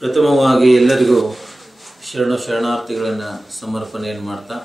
ಪ್ರಥಮವಾಗಿ ಎಲ್ಲರಿಗೂ ಶರಣ ಶರಣಾರ್ಥಿಗಳನ್ನು ಸಮರ್ಪಣೆಯನ್ನು ಮಾಡ್ತಾ?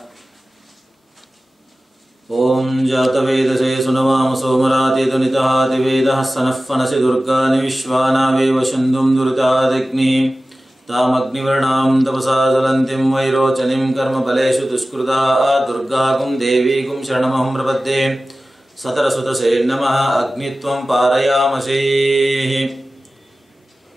ಓಂ ಜಾತವೇದಸೇ ಸುನವಾಮ ಸೋಮರಾತಿ ಧ್ವನಿತಾತಿ ವೇದ ಸನಃ ಫನಸಿ ದುರ್ಗಾನಿ ವಿಶ್ವಾನಾವೇವ ಶಂದುಂ ದುರಿತಾದಗ್ನಿ ತಾಮಗ್ನಿವರ್ಣಾಂ ತಪಸಾ ಜ್ವಲಂತಿಂ ವೈರೋಚನಿಂ ಕರ್ಮಫಲೇಷು ದುಷ್ಕೃತಾ ದುರ್ಗಾಗುಂ ದೇವೀಗುಂ ಶರಣಮಹಂ ಪ್ರಪದ್ಯೆ ಸತರಸುತಸೇ ನಮಃ ಅಗ್ನಿತ್ವಂ ಪಾರಯಾಮಸೇ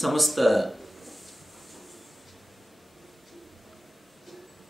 ಸಮಸ್ತ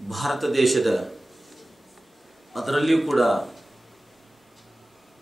ಭಾರತ ದೇಶದ ಅದರಲ್ಲಿಯೂ ಕೂಡ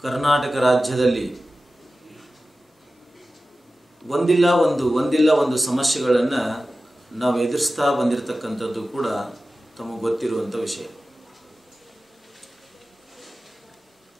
ಕರ್ನಾಟಕ ರಾಜ್ಯದಲ್ಲಿ ಒಂದಿಲ್ಲ ಒಂದು ಒಂದಿಲ್ಲ ಒಂದು ಸಮಸ್ಯೆಗಳನ್ನು ನಾವು ಎದುರಿಸ್ತಾ ಬಂದಿರತಕ್ಕಂಥದ್ದು ಕೂಡ ತಮಗೆ ಗೊತ್ತಿರುವಂಥ ವಿಷಯ.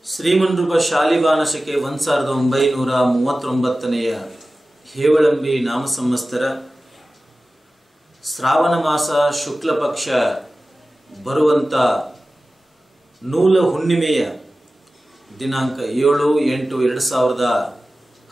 ಶ್ರೀಮನ್ರೂಪ ಶಾಲಿವಾನಶಕೆ ಒಂದು ಸಾವಿರದ ಒಂಬೈನೂರ ಮೂವತ್ತೊಂಬತ್ತನೆಯ ಹೇವಳಂಬಿ ನಾಮ ಶ್ರಾವಣ ಮಾಸ ಶುಕ್ಲ ಪಕ್ಷ ಬರುವಂಥ ನೂಲ ಹುಣ್ಣಿಮೆಯ ದಿನಾಂಕ ಏಳು, ಎಂಟು, ಎರಡು ಸಾವಿರದ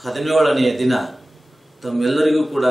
ಹದಿನೇಳನೆಯ ದಿನ ತಮ್ಮೆಲ್ಲರಿಗೂ ಕೂಡ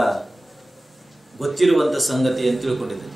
ಗೊತ್ತಿರುವಂಥ ಸಂಗತಿ ಅಂತ ತಿಳ್ಕೊಂಡಿದ್ದೇನೆ.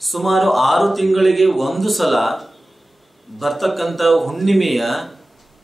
ಸುಮಾರು ಆರು ತಿಂಗಳಿಗೆ ಒಂದು ಸಲ ಬರ್ತಕ್ಕಂಥ ಹುಣ್ಣಿಮೆಯ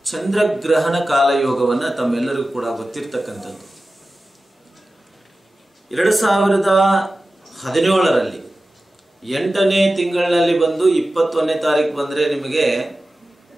ಚಂದ್ರಗ್ರಹಣ ಕಾಲಯೋಗವನ್ನು ತಮ್ಮೆಲ್ಲರಿಗೂ ಕೂಡ ಗೊತ್ತಿರ್ತಕ್ಕಂಥದ್ದು. ಎರಡು ಸಾವಿರದ ಹದಿನೇಳರಲ್ಲಿ ಎಂಟನೇ ತಿಂಗಳಿನಲ್ಲಿ ಬಂದು ಇಪ್ಪತ್ತೊಂದನೇ ತಾರೀಕು ಬಂದರೆ ನಿಮಗೆ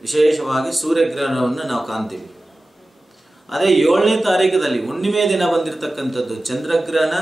ವಿಶೇಷವಾಗಿ ಸೂರ್ಯಗ್ರಹಣವನ್ನು ನಾವು ಕಾಣ್ತೀವಿ. ಅದೇ ಏಳನೇ ತಾರೀಕದಲ್ಲಿ ಹುಣ್ಣಿಮೆ ದಿನ ಬಂದಿರತಕ್ಕಂಥದ್ದು ಚಂದ್ರಗ್ರಹಣ,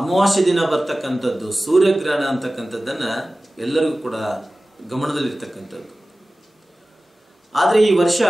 ಅಮಾವಾಸ್ಯ ದಿನ ಬರ್ತಕ್ಕಂಥದ್ದು ಸೂರ್ಯಗ್ರಹಣ ಅಂತಕ್ಕಂಥದ್ದನ್ನು ಎಲ್ಲರಿಗೂ ಕೂಡ ಗಮನದಲ್ಲಿರ್ತಕ್ಕಂಥದ್ದು. ಆದರೆ ಈ ವರ್ಷ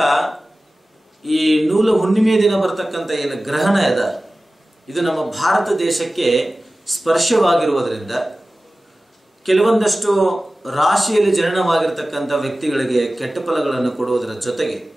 ಈ ನೂಲ ಹುಣ್ಣಿಮೆ ದಿನ ಬರ್ತಕ್ಕಂಥ ಏನು ಗ್ರಹಣ ಇದೆ ಇದು ನಮ್ಮ ಭಾರತ ದೇಶಕ್ಕೆ ಸ್ಪರ್ಶವಾಗಿರುವುದರಿಂದ ಕೆಲವೊಂದಷ್ಟು ರಾಶಿಯಲ್ಲಿ ಜನನವಾಗಿರ್ತಕ್ಕಂಥ ವ್ಯಕ್ತಿಗಳಿಗೆ ಕೆಟ್ಟ ಫಲಗಳನ್ನು ಕೊಡುವುದರ ಜೊತೆಗೆ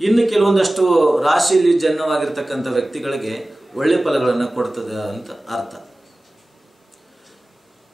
ಇನ್ನು ಕೆಲವೊಂದಷ್ಟು ರಾಶಿಯಲ್ಲಿ ಜನನವಾಗಿರ್ತಕ್ಕಂಥ ವ್ಯಕ್ತಿಗಳಿಗೆ ಒಳ್ಳೆ ಫಲಗಳನ್ನು ಕೊಡ್ತದೆ ಅಂತ ಅರ್ಥ.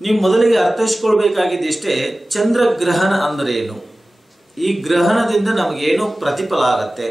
ನೀವು ಮೊದಲಿಗೆ ಅರ್ಥೈಸ್ಕೊಳ್ಬೇಕಾಗಿದ್ದಿಷ್ಟೇ ಚಂದ್ರಗ್ರಹಣ ಅಂದರೆ ಏನು ಈ ಗ್ರಹಣದಿಂದ ನಮಗೇನು ಪ್ರತಿಫಲ ಆಗತ್ತೆ?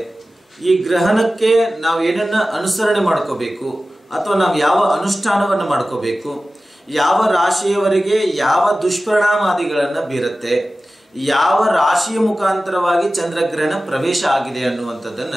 ಈ ಗ್ರಹಣಕ್ಕೆ ನಾವು ಏನನ್ನ ಅನುಸರಣೆ ಮಾಡ್ಕೋಬೇಕು? ಅಥವಾ ನಾವು ಯಾವ ಅನುಷ್ಠಾನವನ್ನು ಮಾಡ್ಕೋಬೇಕು? ಯಾವ ರಾಶಿಯವರಿಗೆ ಯಾವ ದುಷ್ಪರಿಣಾಮಾದಿಗಳನ್ನು ಬೀರುತ್ತೆ, ಯಾವ ರಾಶಿಯ ಮುಖಾಂತರವಾಗಿ ಚಂದ್ರಗ್ರಹಣ ಪ್ರವೇಶ ಆಗಿದೆ ಅನ್ನುವಂಥದ್ದನ್ನ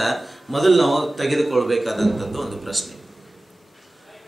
ಮೊದಲು ನಾವು ತೆಗೆದುಕೊಳ್ಬೇಕಾದಂಥದ್ದು ಒಂದು ಪ್ರಶ್ನೆ.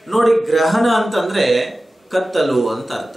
ನೋಡಿ, ಗ್ರಹಣ ಅಂತಂದ್ರೆ ಕತ್ತಲು ಅಂತ ಅರ್ಥ.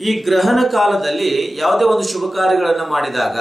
ಈ ಗ್ರಹಣ ಕಾಲದಲ್ಲಿ ಯಾವುದೇ ಒಂದು ಶುಭ ಕಾರ್ಯಗಳನ್ನು ಮಾಡಿದಾಗ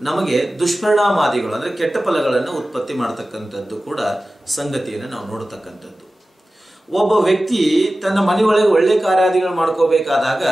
ನಮಗೆ ದುಷ್ಪರಿಣಾಮಾದಿಗಳು ಅಂದ್ರೆ ಕೆಟ್ಟ ಫಲಗಳನ್ನು ಉತ್ಪತ್ತಿ ಮಾಡತಕ್ಕಂಥದ್ದು ಕೂಡ ಸಂಗತಿಯನ್ನು ನಾವು ನೋಡತಕ್ಕಂಥದ್ದು. ಒಬ್ಬ ವ್ಯಕ್ತಿ ತನ್ನ ಮನೆಯೊಳಗೆ ಒಳ್ಳೆ ಕಾರ್ಯಾದಿಗಳು ಮಾಡ್ಕೋಬೇಕಾದಾಗ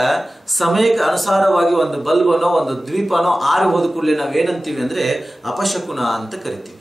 ಸಮಯಕ್ಕೆ ಅನುಸಾರವಾಗಿ ಒಂದು ಬಲ್ಬನೋ, ಒಂದು ದ್ವೀಪನೋ ಆರು ಹೋದ ಕೂಡಲೇ ನಾವೇನಂತೀವಿ ಅಂದ್ರೆ ಅಪಶಕುನ ಅಂತ ಕರಿತೀವಿ.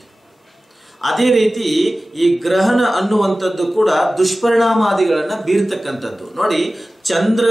ಅದೇ ರೀತಿ ಈ ಗ್ರಹಣ ಅನ್ನುವಂಥದ್ದು ಕೂಡ ದುಷ್ಪರಿಣಾಮಾದಿಗಳನ್ನ ಬೀರ್ತಕ್ಕಂಥದ್ದು. ನೋಡಿ, ಚಂದ್ರ,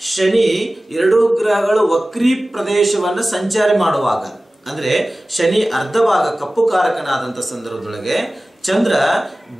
ಶನಿ ಎರಡೂ ಗ್ರಹಗಳು ವಕ್ರೀ ಪ್ರದೇಶವನ್ನು ಸಂಚಾರ ಮಾಡುವಾಗ, ಅಂದ್ರೆ ಶನಿ ಅರ್ಧ ಭಾಗ ಕಪ್ಪು ಕಾರಕನಾದಂಥ ಸಂದರ್ಭದೊಳಗೆ ಚಂದ್ರ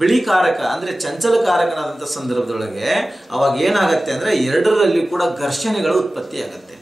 ಬಿಳಿ ಕಾರಕ ಅಂದ್ರೆ ಚಂಚಲ ಕಾರಕನಾದಂಥ ಸಂದರ್ಭದೊಳಗೆ ಅವಾಗ ಏನಾಗತ್ತೆ ಅಂದ್ರೆ ಎರಡರಲ್ಲಿ ಕೂಡ ಘರ್ಷಣೆಗಳು ಉತ್ಪತ್ತಿ ಆಗತ್ತೆ.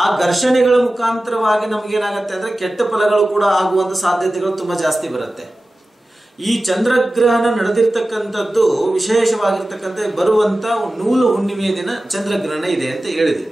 ಆ ಘರ್ಷಣೆಗಳ ಮುಖಾಂತರವಾಗಿ ನಮಗೇನಾಗತ್ತೆ ಅಂದ್ರೆ ಕೆಟ್ಟ ಫಲಗಳು ಕೂಡ ಆಗುವಂತ ಸಾಧ್ಯತೆಗಳು ತುಂಬಾ ಜಾಸ್ತಿ ಬರುತ್ತೆ. ಈ ಚಂದ್ರಗ್ರಹಣ ನಡೆದಿರ್ತಕ್ಕಂಥದ್ದು ವಿಶೇಷವಾಗಿರ್ತಕ್ಕಂಥ ಬರುವಂತ ನೂಲು ಹುಣ್ಣಿಮೆ ದಿನ ಚಂದ್ರಗ್ರಹಣ ಇದೆ ಅಂತ ಹೇಳಿದೆ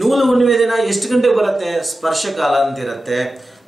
ನೂಲು ಹುಣ್ಣಿಮೆ ದಿನ ಎಷ್ಟು ಗಂಟೆಗೆ ಬರುತ್ತೆ? ಸ್ಪರ್ಶ ಕಾಲ ಅಂತಿರತ್ತೆ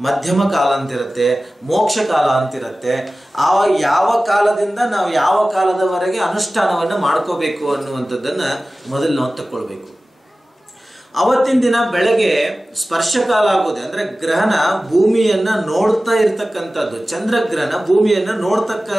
ಮಧ್ಯಮ ಕಾಲ ಅಂತಿರುತ್ತೆ, ಮೋಕ್ಷ ಕಾಲ ಅಂತಿರುತ್ತೆ. ಆ ಯಾವ ಕಾಲದಿಂದ ನಾವು ಯಾವ ಕಾಲದವರೆಗೆ ಅನುಷ್ಠಾನವನ್ನು ಮಾಡ್ಕೋಬೇಕು ಅನ್ನುವಂಥದ್ದನ್ನು ಮೊದಲು ನಾವು ತಕ್ಕೊಳ್ಬೇಕು. ಅವತ್ತಿನ ದಿನ ಬೆಳಗ್ಗೆ ಸ್ಪರ್ಶಕಾಲ ಆಗೋದೆ, ಅಂದ್ರೆ ಗ್ರಹಣ ಭೂಮಿಯನ್ನ ನೋಡ್ತಾ ಇರ್ತಕ್ಕಂಥದ್ದು. ಚಂದ್ರಗ್ರಹಣ ಭೂಮಿಯನ್ನ ನೋಡ್ತಕ್ಕ,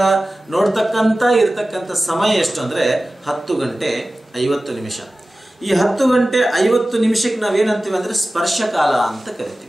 ನೋಡ್ತಕ್ಕಂತ ಇರ್ತಕ್ಕಂಥ ಸಮಯ ಎಷ್ಟು ಅಂದ್ರೆ ಹತ್ತು ಗಂಟೆ ಐವತ್ತು ನಿಮಿಷ. ಈ ಹತ್ತು ಗಂಟೆ ಐವತ್ತು ನಿಮಿಷಕ್ಕೆ ನಾವೇನಂತೀವಿ ಅಂದ್ರೆ ಸ್ಪರ್ಶಕಾಲ ಅಂತ ಕರಿತೀವಿ.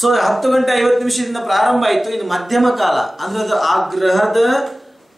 ಸೊ, ಹತ್ತು ಗಂಟೆ ಐವತ್ತು ನಿಮಿಷದಿಂದ ಪ್ರಾರಂಭ ಆಯಿತು. ಇದು ಮಧ್ಯಮ ಕಾಲ. ಅಂದ್ರೆ ಅದು ಆ ಗ್ರಹದ,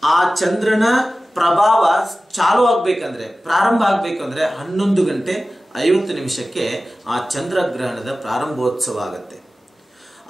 ಆ ಚಂದ್ರನ ಪ್ರಭಾವ ಚಾಲು ಆಗ್ಬೇಕಂದ್ರೆ, ಪ್ರಾರಂಭ ಆಗ್ಬೇಕಂದ್ರೆ ಹನ್ನೊಂದು ಗಂಟೆ ಐವತ್ತು ನಿಮಿಷಕ್ಕೆ ಆ ಚಂದ್ರಗ್ರಹಣದ ಪ್ರಾರಂಭೋತ್ಸವ ಆಗತ್ತೆ.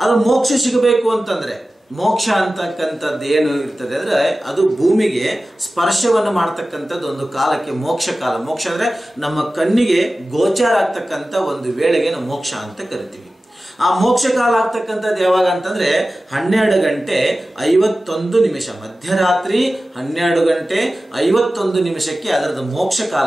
ಅದು ಮೋಕ್ಷ ಸಿಗಬೇಕು ಅಂತಂದ್ರೆ, ಮೋಕ್ಷ ಅಂತಕ್ಕಂಥದ್ದು ಏನು ಇರ್ತದೆ ಅಂದ್ರೆ, ಅದು ಭೂಮಿಗೆ ಸ್ಪರ್ಶವನ್ನು ಮಾಡ್ತಕ್ಕಂಥದ್ದು ಒಂದು ಕಾಲಕ್ಕೆ ಮೋಕ್ಷ ಕಾಲ. ಮೋಕ್ಷ ಅಂದ್ರೆ ನಮ್ಮ ಕಣ್ಣಿಗೆ ಗೋಚಾರ ಆಗ್ತಕ್ಕಂಥ ಒಂದು ವೇಳೆಗೆ ಮೋಕ್ಷ ಅಂತ ಕರಿತೀವಿ. ಆ ಮೋಕ್ಷ ಕಾಲ ಆಗ್ತಕ್ಕಂಥದ್ದು ಯಾವಾಗ ಅಂತಂದ್ರೆ ಹನ್ನೆರಡು ಗಂಟೆ ಐವತ್ತೊಂದು ನಿಮಿಷ. ಮಧ್ಯರಾತ್ರಿ ಹನ್ನೆರಡು ಗಂಟೆ ಐವತ್ತೊಂದು ನಿಮಿಷಕ್ಕೆ ಅದರದ್ದು ಮೋಕ್ಷ ಕಾಲ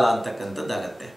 ಅಂತಕ್ಕಂಥದ್ದಾಗತ್ತೆ.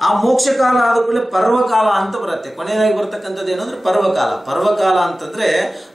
ಆ ಮೋಕ್ಷ ಕಾಲ ಆದ ಕೂಡಲೇ ಪರ್ವಕಾಲ ಅಂತ ಬರುತ್ತೆ. ಕೊನೆಯದಾಗಿ ಬರ್ತಕ್ಕಂಥದ್ದು ಏನಂದ್ರೆ ಪರ್ವಕಾಲ ಪರ್ವಕಾಲ ಅಂತಂದ್ರೆ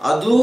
ಅದು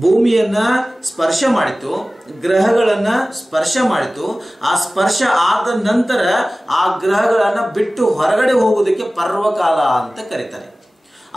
ಭೂಮಿಯನ್ನ ಸ್ಪರ್ಶ ಮಾಡಿತು, ಗ್ರಹಗಳನ್ನ ಸ್ಪರ್ಶ ಮಾಡಿತು. ಆ ಸ್ಪರ್ಶ ಆದ ನಂತರ ಆ ಗ್ರಹಗಳನ್ನ ಬಿಟ್ಟು ಹೊರಗಡೆ ಹೋಗುವುದಕ್ಕೆ ಪರ್ವಕಾಲ ಅಂತ ಕರೀತಾರೆ.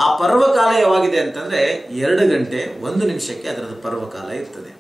ಆ ಪರ್ವಕಾಲ ಯಾವಾಗಿದೆ ಅಂತಂದ್ರೆ ಎರಡು ಗಂಟೆ ಒಂದು ನಿಮಿಷಕ್ಕೆ ಅದರದ್ದು ಪರ್ವಕಾಲ ಇರ್ತದೆ.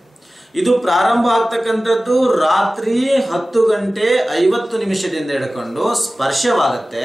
ಇದು ಪ್ರಾರಂಭ ಆಗ್ತಕ್ಕಂಥದ್ದು ರಾತ್ರಿ ಹತ್ತು ಗಂಟೆ ಐವತ್ತು ನಿಮಿಷದಿಂದ ಹಿಡ್ಕೊಂಡು ಸ್ಪರ್ಶವಾಗುತ್ತೆ.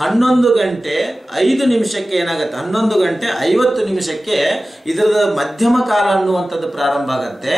ಹನ್ನೊಂದು ಗಂಟೆ ಐದು ನಿಮಿಷಕ್ಕೆ ಏನಾಗುತ್ತೆ? ಹನ್ನೊಂದು ಗಂಟೆ ಐವತ್ತು ನಿಮಿಷಕ್ಕೆ ಇದರ ಮಧ್ಯಮ ಕಾಲ ಅನ್ನುವಂಥದ್ದು ಪ್ರಾರಂಭ ಆಗುತ್ತೆ.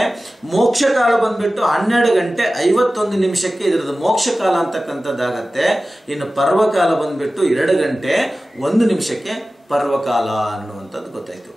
ಮೋಕ್ಷ ಕಾಲ ಬಂದ್ಬಿಟ್ಟು ಹನ್ನೆರಡು ಗಂಟೆ ಐವತ್ತೊಂದು ನಿಮಿಷಕ್ಕೆ ಇದರದ್ದು ಮೋಕ್ಷ ಕಾಲ ಅಂತಕ್ಕಂಥದ್ದಾಗತ್ತೆ. ಇನ್ನು ಪರ್ವಕಾಲ ಬಂದ್ಬಿಟ್ಟು ಎರಡು ಗಂಟೆ ಒಂದು ನಿಮಿಷಕ್ಕೆ ಪರ್ವಕಾಲ ಅನ್ನುವಂಥದ್ದು ಗೊತ್ತಾಯಿತು.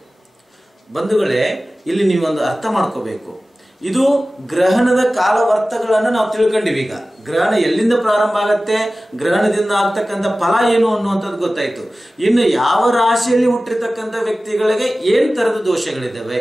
ಬಂಧುಗಳೇ, ಇಲ್ಲಿ ನೀವೊಂದು ಅರ್ಥ ಮಾಡ್ಕೋಬೇಕು. ಇದು ಗ್ರಹಣದ ಕಾಲವರ್ತಗಳನ್ನು ನಾವು ತಿಳ್ಕೊಂಡಿವಿ ಈಗ. ಗ್ರಹಣ ಎಲ್ಲಿಂದ ಪ್ರಾರಂಭ ಆಗತ್ತೆ? ಗ್ರಹಣದಿಂದ ಆಗ್ತಕ್ಕಂಥ ಫಲ ಏನು ಅನ್ನುವಂಥದ್ದು ಗೊತ್ತಾಯಿತು. ಇನ್ನು ಯಾವ ರಾಶಿಯಲ್ಲಿ ಹುಟ್ಟಿರ್ತಕ್ಕಂಥ ವ್ಯಕ್ತಿಗಳಿಗೆ ಏನ್ ತರದ ದೋಷಗಳಿದ್ದಾವೆ?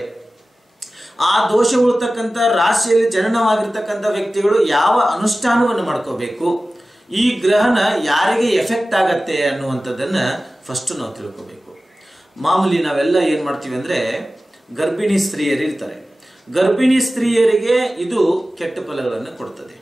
ಆ ದೋಷ ಉಳ್ತಕ್ಕಂಥ ರಾಶಿಯಲ್ಲಿ ಜನನವಾಗಿರ್ತಕ್ಕಂಥ ವ್ಯಕ್ತಿಗಳು ಯಾವ ಅನುಷ್ಠಾನವನ್ನು ಮಾಡ್ಕೋಬೇಕು? ಈ ಗ್ರಹಣ ಯಾರಿಗೆ ಎಫೆಕ್ಟ್ ಆಗತ್ತೆ ಅನ್ನುವಂಥದ್ದನ್ನ ಫಸ್ಟ್ ನಾವು ತಿಳ್ಕೋಬೇಕು. ಮಾಮೂಲಿ ನಾವೆಲ್ಲ ಏನ್ ಮಾಡ್ತೀವಿ ಅಂದ್ರೆ ಗರ್ಭಿಣಿ ಸ್ತ್ರೀಯರು ಇರ್ತಾರೆ. ಗರ್ಭಿಣಿ ಸ್ತ್ರೀಯರಿಗೆ ಇದು ಕೆಟ್ಟ ಫಲಗಳನ್ನು ಕೊಡ್ತದೆ.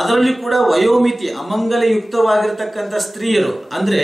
ಅದರಲ್ಲಿ ಕೂಡ ವಯೋಮಿತಿ ಅಮಂಗಲಯುಕ್ತವಾಗಿರ್ತಕ್ಕಂಥ ಸ್ತ್ರೀಯರು, ಅಂದ್ರೆ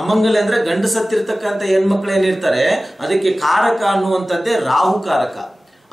ಅಮಂಗಲ ಅಂದ್ರೆ ಗಂಡು ಸತ್ತಿರ್ತಕ್ಕಂಥ ಹೆಣ್ಮಕ್ಳು ಏನಿರ್ತಾರೆ, ಅದಕ್ಕೆ ಕಾರಕ ಅನ್ನುವಂಥದ್ದೇ ರಾಹು ಕಾರಕ.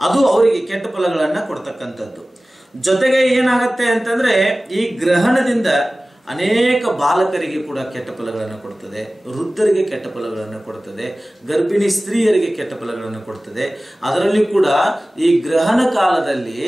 ಅದು ಅವರಿಗೆ ಕೆಟ್ಟ ಫಲಗಳನ್ನು ಕೊಡ್ತಕ್ಕಂಥದ್ದು. ಜೊತೆಗೆ ಏನಾಗತ್ತೆ ಅಂತಂದ್ರೆ ಈ ಗ್ರಹಣದಿಂದ ಅನೇಕ ಬಾಲಕರಿಗೆ ಕೂಡ ಕೆಟ್ಟ ಫಲಗಳನ್ನು ಕೊಡ್ತದೆ, ವೃದ್ಧರಿಗೆ ಕೆಟ್ಟ ಫಲಗಳನ್ನು ಕೊಡ್ತದೆ, ಗರ್ಭಿಣಿ ಸ್ತ್ರೀಯರಿಗೆ ಕೆಟ್ಟ ಫಲಗಳನ್ನು ಕೊಡ್ತದೆ. ಅದರಲ್ಲಿ ಕೂಡ ಈ ಗ್ರಹಣ ಕಾಲದಲ್ಲಿ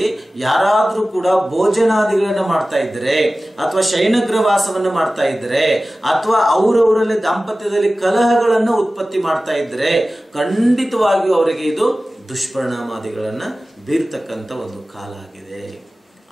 ಯಾರಾದರೂ ಕೂಡ ಭೋಜನಾದಿಗಳನ್ನು ಮಾಡ್ತಾ ಇದ್ರೆ ಅಥವಾ ಶಯನಗ್ರವಾಸವನ್ನ ಮಾಡ್ತಾ ಇದ್ರೆ ಅಥವಾ ಅವರವರಲ್ಲಿ ದಾಂಪತ್ಯದಲ್ಲಿ ಕಲಹಗಳನ್ನು ಉತ್ಪತ್ತಿ ಮಾಡ್ತಾ ಇದ್ರೆ ಖಂಡಿತವಾಗಿಯೂ ಅವರಿಗೆ ಇದು ದುಷ್ಪರಿಣಾಮಾದಿಗಳನ್ನು ಬೀರ್ತಕ್ಕಂಥ ಒಂದು ಕಾಲ ಆಗಿದೆ.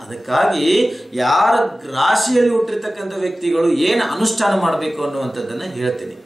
ಅದಕ್ಕಾಗಿ ಯಾರ ರಾಶಿಯಲ್ಲಿ ಹುಟ್ಟಿರ್ತಕ್ಕಂಥ ವ್ಯಕ್ತಿಗಳು ಏನು ಅನುಷ್ಠಾನ ಮಾಡಬೇಕು ಅನ್ನುವಂಥದ್ದನ್ನು ಹೇಳ್ತೀನಿ.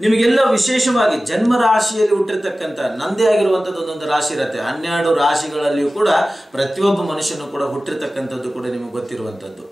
ನಿಮಗೆಲ್ಲ ವಿಶೇಷವಾಗಿ ಜನ್ಮ ರಾಶಿಯಲ್ಲಿ ಹುಟ್ಟಿರ್ತಕ್ಕಂಥ ನಂದೇ ಆಗಿರುವಂಥದ್ದು ಒಂದೊಂದು ರಾಶಿ ಇರುತ್ತೆ. ಹನ್ನೆರಡು ರಾಶಿಗಳಲ್ಲಿಯೂ ಕೂಡ ಪ್ರತಿಯೊಬ್ಬ ಮನುಷ್ಯನು ಕೂಡ ಹುಟ್ಟಿರ್ತಕ್ಕಂಥದ್ದು ಕೂಡ ನಿಮಗೆ ಗೊತ್ತಿರುವಂಥದ್ದು.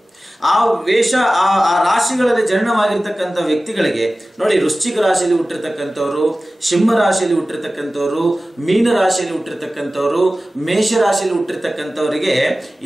ಆ ವೇಷ, ಆ ಆ ರಾಶಿಗಳಲ್ಲಿ ಜನನವಾಗಿರ್ತಕ್ಕಂಥ ವ್ಯಕ್ತಿಗಳಿಗೆ, ನೋಡಿ ವೃಶ್ಚಿಕ ರಾಶಿಯಲ್ಲಿ ಹುಟ್ಟಿರ್ತಕ್ಕಂಥವ್ರು, ಸಿಂಹ ರಾಶಿಯಲ್ಲಿ ಹುಟ್ಟಿರ್ತಕ್ಕಂಥವ್ರು, ಮೀನ ರಾಶಿಯಲ್ಲಿ ಹುಟ್ಟಿರ್ತಕ್ಕಂಥವ್ರು, ಮೇಷ ರಾಶಿಯಲ್ಲಿ ಹುಟ್ಟಿರ್ತಕ್ಕಂಥವರಿಗೆ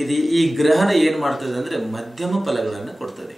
ಇದು ಈ ಗ್ರಹಣ ಏನು ಮಾಡ್ತದೆ ಅಂದರೆ ಮಧ್ಯಮ ಫಲಗಳನ್ನು ಕೊಡ್ತದೆ.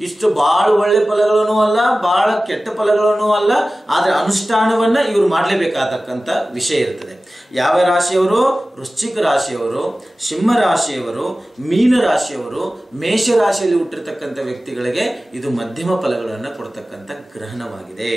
ಇಷ್ಟು ಬಹಳ ಒಳ್ಳೆ ಫಲಗಳನ್ನು ಅಲ್ಲ ಬಹಳ ಕೆಟ್ಟ ಫಲಗಳನ್ನು ಅಲ್ಲ, ಆದ್ರೆ ಅನುಷ್ಠಾನವನ್ನ ಇವರು ಮಾಡಲೇಬೇಕಾಗತಕ್ಕಂಥ ವಿಷಯ ಇರ್ತದೆ. ಯಾವ ರಾಶಿಯವರು? ವೃಶ್ಚಿಕ ರಾಶಿಯವರು, ಸಿಂಹ ರಾಶಿಯವರು, ಮೀನ ರಾಶಿಯವರು, ಮೇಷ ರಾಶಿಯಲ್ಲಿ ಹುಟ್ಟಿರ್ತಕ್ಕಂಥ ವ್ಯಕ್ತಿಗಳಿಗೆ ಇದು ಮಧ್ಯಮ ಫಲಗಳನ್ನು ಕೊಡ್ತಕ್ಕಂಥ ಗ್ರಹಣವಾಗಿದೆ.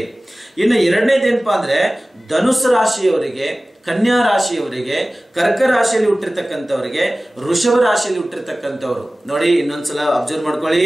ಇನ್ನು ಎರಡನೇದೇನಪ್ಪ ಅಂದ್ರೆ, ಧನುಸ್ ರಾಶಿಯವರಿಗೆ ಕನ್ಯಾ ರಾಶಿಯವರಿಗೆ, ಕರ್ಕ ರಾಶಿಯಲ್ಲಿ ಹುಟ್ಟಿರ್ತಕ್ಕಂಥವ್ರಿಗೆ, ವೃಷಭ ರಾಶಿಯಲ್ಲಿ ಹುಟ್ಟಿರ್ತಕ್ಕಂಥವ್ರು. ನೋಡಿ, ಇನ್ನೊಂದ್ಸಲ ಅಬ್ಸರ್ವ್ ಮಾಡ್ಕೊಳ್ಳಿ.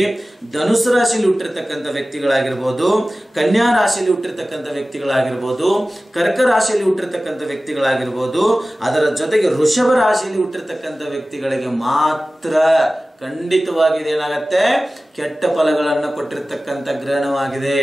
ಧನುಸ್ ರಾಶಿಯಲ್ಲಿ ಹುಟ್ಟಿರ್ತಕ್ಕಂಥ ವ್ಯಕ್ತಿಗಳಾಗಿರ್ಬೋದು, ಕನ್ಯಾ ರಾಶಿಯಲ್ಲಿ ಹುಟ್ಟಿರ್ತಕ್ಕಂಥ ವ್ಯಕ್ತಿಗಳಾಗಿರ್ಬೋದು, ಕರ್ಕ ರಾಶಿಯಲ್ಲಿ ಹುಟ್ಟಿರ್ತಕ್ಕಂಥ ವ್ಯಕ್ತಿಗಳಾಗಿರ್ಬೋದು, ಅದರ ಜೊತೆಗೆ ವೃಷಭ ರಾಶಿಯಲ್ಲಿ ಹುಟ್ಟಿರ್ತಕ್ಕಂಥ ವ್ಯಕ್ತಿಗಳಿಗೆ ಮಾತ್ರ ಖಂಡಿತವಾಗಿ ಇದೇನಾಗತ್ತೆ ಕೆಟ್ಟ ಫಲಗಳನ್ನು ಕೊಟ್ಟಿರ್ತಕ್ಕಂಥ ಗ್ರಹಣವಾಗಿದೆ.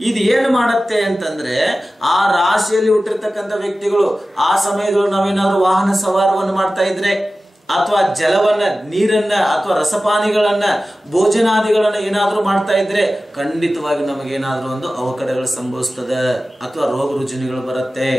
ಇದು ಏನು ಮಾಡುತ್ತೆ ಅಂತಂದ್ರೆ ಆ ರಾಶಿಯಲ್ಲಿ ಹುಟ್ಟಿರ್ತಕ್ಕಂಥ ವ್ಯಕ್ತಿಗಳು ಆ ಸಮಯದಲ್ಲಿ ನಾವೇನಾದ್ರು ವಾಹನ ಸವಾರವನ್ನು ಮಾಡ್ತಾ ಇದ್ರೆ ಅಥವಾ ಜಲವನ್ನ, ನೀರನ್ನ, ಅಥವಾ ರಸಪಾನಿಗಳನ್ನ, ಭೋಜನಾದಿಗಳನ್ನ ಏನಾದರೂ ಮಾಡ್ತಾ ಇದ್ರೆ ಖಂಡಿತವಾಗಿ ನಮಗೆ ಏನಾದ್ರೂ ಒಂದು ಅವಕಡಗಳು ಸಂಭವಿಸ್ತದೆ ಅಥವಾ ರೋಗ ರುಜಿನಿಗಳು ಬರುತ್ತೆ.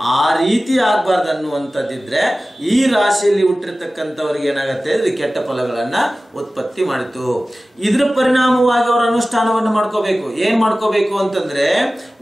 ಆ ರೀತಿ ಆಗ್ಬಾರ್ದು ಅನ್ನುವಂಥದ್ದಿದ್ರೆ ಈ ರಾಶಿಯಲ್ಲಿ ಹುಟ್ಟಿರ್ತಕ್ಕಂಥವ್ರಿಗೆ ಏನಾಗುತ್ತೆ? ಇದು ಕೆಟ್ಟ ಫಲಗಳನ್ನ ಉತ್ಪತ್ತಿ ಮಾಡಿತು. ಇದ್ರ ಪರಿಣಾಮವಾಗಿ ಅವರ ಅನುಷ್ಠಾನವನ್ನು ಮಾಡ್ಕೋಬೇಕು. ಏನ್ ಮಾಡ್ಕೋಬೇಕು ಅಂತಂದ್ರೆ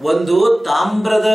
ಒಂದು ತಾಮ್ರದ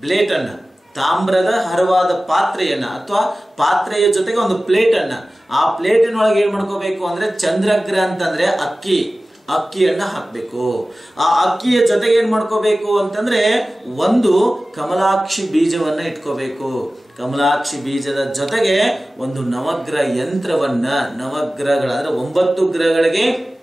ಬ್ಲೇಟ್ ಅನ್ನ ತಾಮ್ರದ ಹರವಾದ ಪಾತ್ರೆಯನ್ನ ಅಥವಾ ಪಾತ್ರೆಯ ಜೊತೆಗೆ ಒಂದು ಪ್ಲೇಟ್ ಅನ್ನ ಆ ಪ್ಲೇಟಿನೊಳಗೆ ಏನ್ ಮಾಡ್ಕೋಬೇಕು ಅಂದ್ರೆ ಚಂದ್ರಗ್ರ ಅಂತಂದ್ರೆ ಅಕ್ಕಿ. ಅಕ್ಕಿಯನ್ನ ಹಾಕ್ಬೇಕು. ಆ ಅಕ್ಕಿಯ ಜೊತೆಗೆ ಏನ್ ಮಾಡ್ಕೋಬೇಕು ಅಂತಂದ್ರೆ ಒಂದು ಕಮಲಾಕ್ಷಿ ಬೀಜವನ್ನ ಇಟ್ಕೋಬೇಕು. ಕಮಲಾಕ್ಷಿ ಬೀಜದ ಜೊತೆಗೆ ಒಂದು ನವಗ್ರಹ ಯಂತ್ರವನ್ನ ನವಗ್ರಹಗಳ ಅಂದ್ರೆ ಒಂಬತ್ತು ಗ್ರಹಗಳಿಗೆ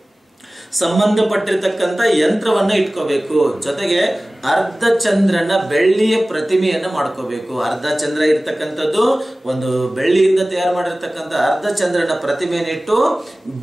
ಸಂಬಂಧಪಟ್ಟಿರ್ತಕ್ಕಂಥ ಯಂತ್ರವನ್ನ ಇಟ್ಕೋಬೇಕು. ಜೊತೆಗೆ ಅರ್ಧ ಚಂದ್ರನ ಬೆಳ್ಳಿಯ ಪ್ರತಿಮೆಯನ್ನು ಮಾಡ್ಕೋಬೇಕು. ಅರ್ಧ ಚಂದ್ರ ಇರ್ತಕ್ಕಂಥದ್ದು ಒಂದು ಬೆಳ್ಳಿಯಿಂದ ತಯಾರು ಮಾಡಿರ್ತಕ್ಕಂಥ ಅರ್ಧ ಚಂದ್ರನ ಪ್ರತಿಮೆಯನ್ನು ಇಟ್ಟು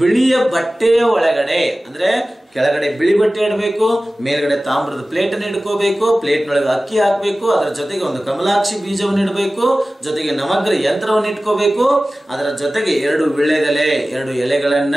ಬಿಳಿಯ ಬಟ್ಟೆಯ ಒಳಗಡೆ, ಅಂದ್ರೆ ಕೆಳಗಡೆ ಬಿಳಿ ಬಟ್ಟೆ ಇಡಬೇಕು, ಮೇಲ್ಗಡೆ ತಾಮ್ರದ ಪ್ಲೇಟ್ ಅನ್ನು ಇಟ್ಕೋಬೇಕು ಪ್ಲೇಟ್ನೊಳಗೆ ಅಕ್ಕಿ ಹಾಕಬೇಕು, ಅದರ ಜೊತೆಗೆ ಒಂದು ಕಮಲಾಕ್ಷಿ ಬೀಜವನ್ನು ಇಡಬೇಕು, ಜೊತೆಗೆ ನವಗ್ರ ಯಂತ್ರವನ್ನು ಇಟ್ಕೋಬೇಕು, ಅದರ ಜೊತೆಗೆ ಎರಡು ವಿಳ್ಳೆದೆಲೆ ಎರಡು ಎಲೆಗಳನ್ನ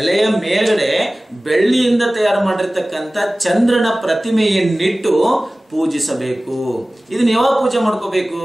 ಎಲೆಯ ಮೇಲ್ಗಡೆ ಬೆಳ್ಳಿಯಿಂದ ತಯಾರು ಮಾಡಿರ್ತಕ್ಕಂಥ ಚಂದ್ರನ ಪ್ರತಿಮೆಯನ್ನಿಟ್ಟು ಪೂಜಿಸಬೇಕು. ಇದನ್ನ ಯಾವಾಗ ಪೂಜೆ ಮಾಡ್ಕೋಬೇಕು?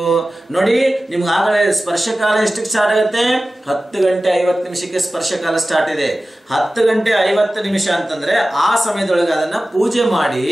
ನೋಡಿ, ನಿಮ್ಗೆ ಆಗಲೇ ಸ್ಪರ್ಶಕಾಲ ಎಷ್ಟಕ್ಕೆ ಸ್ಟಾರ್ಟ್ ಆಗುತ್ತೆ? ಹತ್ತು ಗಂಟೆ ಐವತ್ತು ನಿಮಿಷಕ್ಕೆ ಸ್ಪರ್ಶಕಾಲ ಸ್ಟಾರ್ಟ್ ಇದೆ. ಹತ್ತು ಗಂಟೆ ಐವತ್ತು ನಿಮಿಷ ಅಂತಂದ್ರೆ ಆ ಸಮಯದೊಳಗೆ ಅದನ್ನ ಪೂಜೆ ಮಾಡಿ,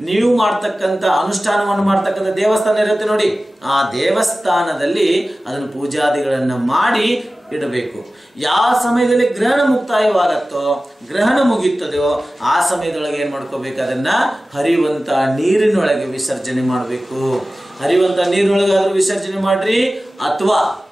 ನೀವು ಮಾಡ್ತಕ್ಕಂಥ ಅನುಷ್ಠಾನವನ್ನು ಮಾಡ್ತಕ್ಕಂಥ ದೇವಸ್ಥಾನ ಇರುತ್ತೆ ನೋಡಿ. ಆ ದೇವಸ್ಥಾನದಲ್ಲಿ ಅದನ್ನು ಪೂಜಾದಿಗಳನ್ನ ಮಾಡಿ ಇಡಬೇಕು. ಯಾವ ಸಮಯದಲ್ಲಿ ಗ್ರಹಣ ಮುಕ್ತಾಯವಾಗತ್ತೋ, ಗ್ರಹಣ ಮುಗಿಯುತ್ತದೆಯೋ, ಆ ಸಮಯದೊಳಗೆ ಏನ್ ಮಾಡ್ಕೋಬೇಕು? ಅದನ್ನ ಹರಿಯುವಂತ ನೀರಿನೊಳಗೆ ವಿಸರ್ಜನೆ ಮಾಡಬೇಕು. ಹರಿಯುವಂತ ನೀರಿನೊಳಗಾದ್ರೂ ವಿಸರ್ಜನೆ ಮಾಡ್ರಿ ಅಥವಾ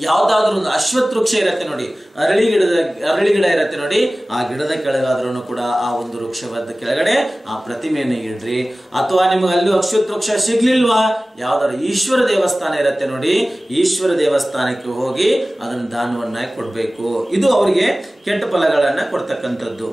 ಯಾವ್ದಾದ್ರೂ ಒಂದು ಅಶ್ವತ್ಥ ವೃಕ್ಷ ಇರತ್ತೆ ನೋಡಿ, ಅರಳಿ ಗಿಡದ, ಅರಳಿ ಗಿಡ ಇರತ್ತೆ ನೋಡಿ, ಆ ಗಿಡದ ಕೆಳಗಾದ್ರೂ ಕೂಡ ಆ ಒಂದು ವೃಕ್ಷವಾದ ಕೆಳಗಡೆ ಆ ಪ್ರತಿಮೆಯನ್ನು ಇಡ್ರಿ. ಅಥವಾ ನಿಮಗೆ ಅಲ್ಲೂ ಅಶ್ವತ್ಥ ವೃಕ್ಷ ಸಿಗ್ಲಿಲ್ವಾ? ಯಾವ್ದಾದ್ರು ಈಶ್ವರ ದೇವಸ್ಥಾನ ಇರತ್ತೆ ನೋಡಿ, ಈಶ್ವರ ದೇವಸ್ಥಾನಕ್ಕೆ ಹೋಗಿ ಅದನ್ನು ದಾನವನ್ನಾಗಿ ಕೊಡ್ಬೇಕು. ಇದು ಅವರಿಗೆ ಕೆಟ್ಟ ಫಲಗಳನ್ನ ಕೊಡ್ತಕ್ಕಂಥದ್ದು.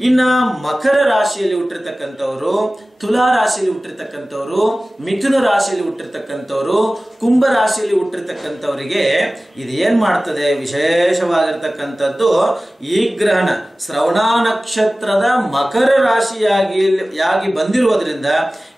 ಇನ್ನ ಮಕರ ರಾಶಿಯಲ್ಲಿ ಹುಟ್ಟಿರ್ತಕ್ಕಂಥವ್ರು, ತುಲಾ ರಾಶಿಯಲ್ಲಿ ಹುಟ್ಟಿರ್ತಕ್ಕಂಥವ್ರು, ಮಿಥುನ ರಾಶಿಯಲ್ಲಿ ಹುಟ್ಟಿರ್ತಕ್ಕಂಥವ್ರು, ಕುಂಭ ರಾಶಿಯಲ್ಲಿ ಹುಟ್ಟಿರ್ತಕ್ಕಂಥವರಿಗೆ ಇದು ಏನ್ ಮಾಡ್ತದೆ? ವಿಶೇಷವಾಗಿರ್ತಕ್ಕಂಥದ್ದು ಈ ಗ್ರಹಣ. ಶ್ರವಣ ನಕ್ಷತ್ರದ ಮಕರ ರಾಶಿಯಾಗಿ, ಯಾಗಿ ಬಂದಿರುವುದರಿಂದ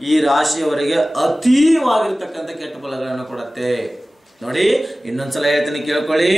ಈ ರಾಶಿಯವರಿಗೆ ಅತೀವಾಗಿರ್ತಕ್ಕಂಥ ಕೆಟ್ಟ ಫಲಗಳನ್ನು ಕೊಡುತ್ತೆ. ನೋಡಿ, ಇನ್ನೊಂದ್ಸಲ ಹೇಳ್ತೀನಿ, ಕೇಳ್ಕೊಳ್ಳಿ.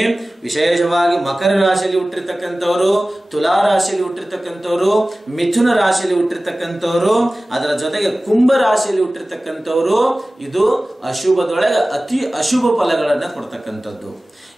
ವಿಶೇಷವಾಗಿ ಮಕರ ರಾಶಿಯಲ್ಲಿ ಹುಟ್ಟಿರ್ತಕ್ಕಂಥವ್ರು, ತುಲಾ ರಾಶಿಯಲ್ಲಿ ಹುಟ್ಟಿರ್ತಕ್ಕಂಥವ್ರು, ಮಿಥುನ ರಾಶಿಯಲ್ಲಿ ಹುಟ್ಟಿರ್ತಕ್ಕಂಥವ್ರು, ಅದರ ಜೊತೆಗೆ ಕುಂಭ ರಾಶಿಯಲ್ಲಿ ಹುಟ್ಟಿರ್ತಕ್ಕಂಥವ್ರು, ಇದು ಅಶುಭದೊಳಗೆ ಅತಿ ಅಶುಭ ಫಲಗಳನ್ನ ಕೊಡ್ತಕ್ಕಂಥದ್ದು.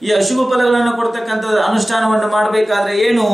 ಈ ಅಶುಭ ಫಲಗಳನ್ನು ಕೊಡ್ತಕ್ಕಂಥದ್ದು ಅನುಷ್ಠಾನವನ್ನು ಮಾಡಬೇಕಾದ್ರೆ ಏನು?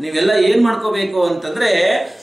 ನೀವೆಲ್ಲ ಏನ್ ಮಾಡ್ಕೋಬೇಕು ಅಂತಂದ್ರೆ,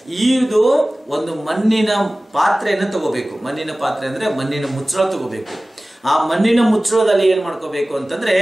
ಇದು ಒಂದು ಮಣ್ಣಿನ ಪಾತ್ರೆಯನ್ನು ತಗೋಬೇಕು. ಮಣ್ಣಿನ ಪಾತ್ರೆ ಅಂದ್ರೆ ಮಣ್ಣಿನ ಮುಚ್ಚಳ ತಗೋಬೇಕು. ಆ ಮಣ್ಣಿನ ಮುಚ್ಚಳದಲ್ಲಿ ಏನ್ ಮಾಡ್ಕೋಬೇಕು ಅಂತಂದ್ರೆ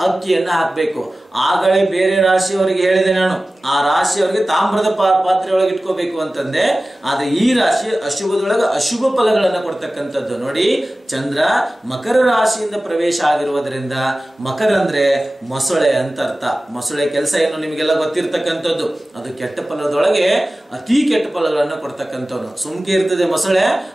ಅಕ್ಕಿಯನ್ನ ಹಾಕ್ಬೇಕು. ಆಗಲೇ ಬೇರೆ ರಾಶಿಯವರಿಗೆ ಹೇಳಿದೆ ನಾನು. ಆ ರಾಶಿಯವರಿಗೆ ತಾಮ್ರದ ಪಾ- ಪಾತ್ರೆ ಒಳಗೆ ಇಟ್ಕೋಬೇಕು ಅಂತಂದೆ. ಆದ್ರೆ ಈ ರಾಶಿ ಅಶುಭದೊಳಗೆ ಅಶುಭ ಫಲಗಳನ್ನ ಕೊಡ್ತಕ್ಕಂಥದ್ದು. ನೋಡಿ, ಚಂದ್ರ ಮಕರ ರಾಶಿಯಿಂದ ಪ್ರವೇಶ ಆಗಿರುವುದರಿಂದ ಮಕರ ಅಂದ್ರೆ ಮೊಸಳೆ ಅಂತ ಅರ್ಥ. ಮೊಸಳೆ ಕೆಲಸ ಏನು ನಿಮಗೆಲ್ಲ ಗೊತ್ತಿರ್ತಕ್ಕಂಥದ್ದು. ಅದು ಕೆಟ್ಟ ಫಲದೊಳಗೆ ಅತಿ ಕೆಟ್ಟ ಫಲಗಳನ್ನು ಕೊಡ್ತಕ್ಕಂಥವ್ನು. ಸುಮ್ಕೆ ಇರ್ತದೆ ಮೊಸಳೆ,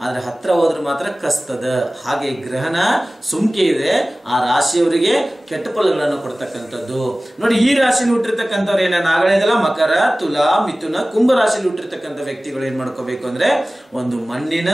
ಆದ್ರೆ ಹತ್ರ ಹೋದ್ರೆ ಮಾತ್ರ ಕಸ್ತದ. ಹಾಗೆ ಗ್ರಹಣ ಸುಮ್ಕೆ ಇದೆ. ಆ ರಾಶಿಯವರಿಗೆ ಕೆಟ್ಟ ಫಲಗಳನ್ನು ಕೊಡ್ತಕ್ಕಂಥದ್ದು. ನೋಡಿ, ಈ ರಾಶಿಲಿ ಹುಟ್ಟಿರ್ತಕ್ಕಂಥವ್ರು ಏನೇನು ಆಗಲೇದಲ್ಲ? ಮಕರ, ತುಲಾ, ಮಿಥುನ, ಕುಂಭ ರಾಶಿಲಿ ಹುಟ್ಟಿರ್ತಕ್ಕಂಥ ವ್ಯಕ್ತಿಗಳು ಏನ್ ಮಾಡ್ಕೋಬೇಕು ಅಂದ್ರೆ, ಒಂದು ಮಣ್ಣಿನ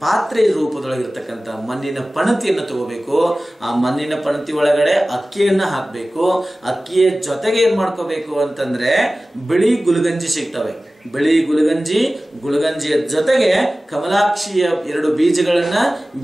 ಪಾತ್ರೆ ರೂಪದೊಳಗಿರ್ತಕ್ಕಂಥ ಮಣ್ಣಿನ ಪಣತಿಯನ್ನು ತಗೋಬೇಕು. ಆ ಮಣ್ಣಿನ ಪಣತಿ ಒಳಗಡೆ ಅಕ್ಕಿಯನ್ನ ಹಾಕ್ಬೇಕು. ಅಕ್ಕಿಯ ಜೊತೆಗೆ ಏನ್ ಮಾಡ್ಕೋಬೇಕು ಅಂತಂದ್ರೆ, ಬಿಳಿ ಗುಲ್ಗಂಜಿ ಸಿಗ್ತವೆ. ಬಿಳಿ ಗುಲಗಂಜಿ, ಗುಲಗಂಜಿಯ ಜೊತೆಗೆ ಕಮಲಾಕ್ಷಿಯ ಎರಡು ಬೀಜಗಳನ್ನ,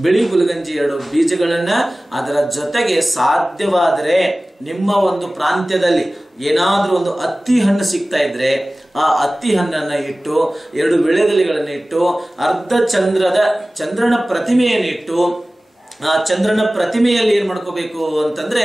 ಬಿಳಿ ಗುಲಗಂಜಿ ಎರಡು ಬೀಜಗಳನ್ನ ಅದರ ಜೊತೆಗೆ ಸಾಧ್ಯವಾದರೆ ನಿಮ್ಮ ಒಂದು ಪ್ರಾಂತ್ಯದಲ್ಲಿ ಏನಾದರೂ ಒಂದು ಅತ್ತಿ ಹಣ್ಣು ಸಿಗ್ತಾ ಇದ್ರೆ ಆ ಅತ್ತಿ ಹಣ್ಣನ್ನ ಇಟ್ಟು, ಎರಡು ವಿಳೆದೆಲೆಗಳನ್ನು ಇಟ್ಟು, ಅರ್ಧ ಚಂದ್ರದ, ಚಂದ್ರನ ಪ್ರತಿಮೆಯನ್ನು ಇಟ್ಟು ಚಂದ್ರನ ಪ್ರತಿಮೆಯಲ್ಲಿ ಏನ್ ಮಾಡ್ಕೋಬೇಕು ಅಂತಂದ್ರೆ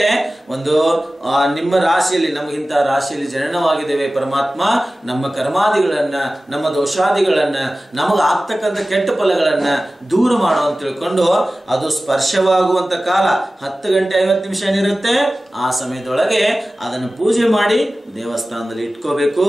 ಒಂದು ಆ, ನಿಮ್ಮ ರಾಶಿಯಲ್ಲಿ ನಮಗಿಂತ ರಾಶಿಯಲ್ಲಿ ಜನನವಾಗಿದ್ದೇವೆ ಪರಮಾತ್ಮ ನಮ್ಮ ಕರ್ಮಾದಿಗಳನ್ನ ನಮ್ಮ ದೋಷಾದಿಗಳನ್ನ ನಮಗೆ ಆಗ್ತಕ್ಕಂಥ ಕೆಟ್ಟ ಫಲಗಳನ್ನ ದೂರ ಮಾಡೋ ಅಂತ ತಿಳ್ಕೊಂಡು ಅದು ಸ್ಪರ್ಶವಾಗುವಂತ ಕಾಲ ಹತ್ತು ಗಂಟೆ ಐವತ್ತು ನಿಮಿಷ ಏನಿರುತ್ತೆ? ಆ ಸಮಯದೊಳಗೆ ಅದನ್ನು ಪೂಜೆ ಮಾಡಿ ದೇವಸ್ಥಾನದಲ್ಲಿ ಇಟ್ಕೋಬೇಕು.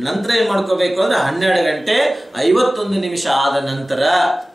ನಂತರ ಏನ್ ಮಾಡ್ಕೋಬೇಕು ಅಂದ್ರೆ ಹನ್ನೆರಡು ಗಂಟೆ ಐವತ್ತೊಂದು ನಿಮಿಷ ಆದ ನಂತರ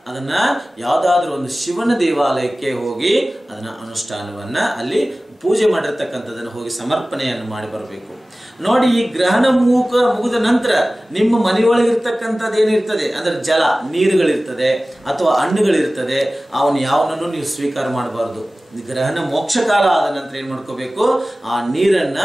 ಅದನ್ನ ಯಾವುದಾದ್ರೂ ಒಂದು ಶಿವನ ದೇವಾಲಯಕ್ಕೆ ಹೋಗಿ ಅದನ್ನ ಅನುಷ್ಠಾನವನ್ನ ಅಲ್ಲಿ ಪೂಜೆ ಮಾಡಿರ್ತಕ್ಕಂಥದ್ದನ್ನು ಹೋಗಿ ಸಮರ್ಪಣೆಯನ್ನು ಮಾಡಿ ಬರಬೇಕು. ನೋಡಿ, ಈ ಗ್ರಹಣ ಮೂಕ ಮುಗಿದ ನಂತರ ನಿಮ್ಮ ಮನೆಯೊಳಗಿರ್ತಕ್ಕಂಥದ್ದು ಏನಿರ್ತದೆ ಅಂದ್ರೆ ಜಲ, ನೀರುಗಳಿರ್ತದೆ ಅಥವಾ ಹಣ್ಣುಗಳಿರ್ತದೆ ಅವನು ಯಾವನನ್ನು ನೀವು ಸ್ವೀಕಾರ ಮಾಡಬಾರ್ದು. ಗ್ರಹಣ ಮೋಕ್ಷ ಕಾಲ ಆದ ನಂತರ ಏನು ಮಾಡ್ಕೋಬೇಕು? ಆ ನೀರನ್ನ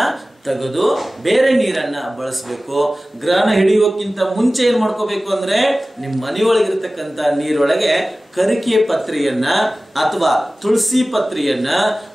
ತೆಗೆದು ಬೇರೆ ನೀರನ್ನ ಬಳಸಬೇಕು. ಗ್ರಹಣ ಹಿಡಿಯೋಕ್ಕಿಂತ ಮುಂಚೆ ಏನ್ ಮಾಡ್ಕೋಬೇಕು ಅಂದ್ರೆ ನಿಮ್ಮ ಮನೆಯೊಳಗಿರ್ತಕ್ಕಂಥ ನೀರೊಳಗೆ ಕರಿಕೆ ಪತ್ರಿಯನ್ನ ಅಥವಾ ತುಳಸಿ ಪತ್ರಿಯನ್ನ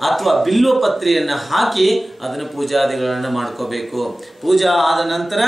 ಅಥವಾ ಬಿಲ್ಲು ಪತ್ರಿಯನ್ನ ಹಾಕಿ ಅದನ್ನ ಪೂಜಾದಿಗಳನ್ನ ಮಾಡ್ಕೋಬೇಕು. ಪೂಜಾ ಆದ ನಂತರ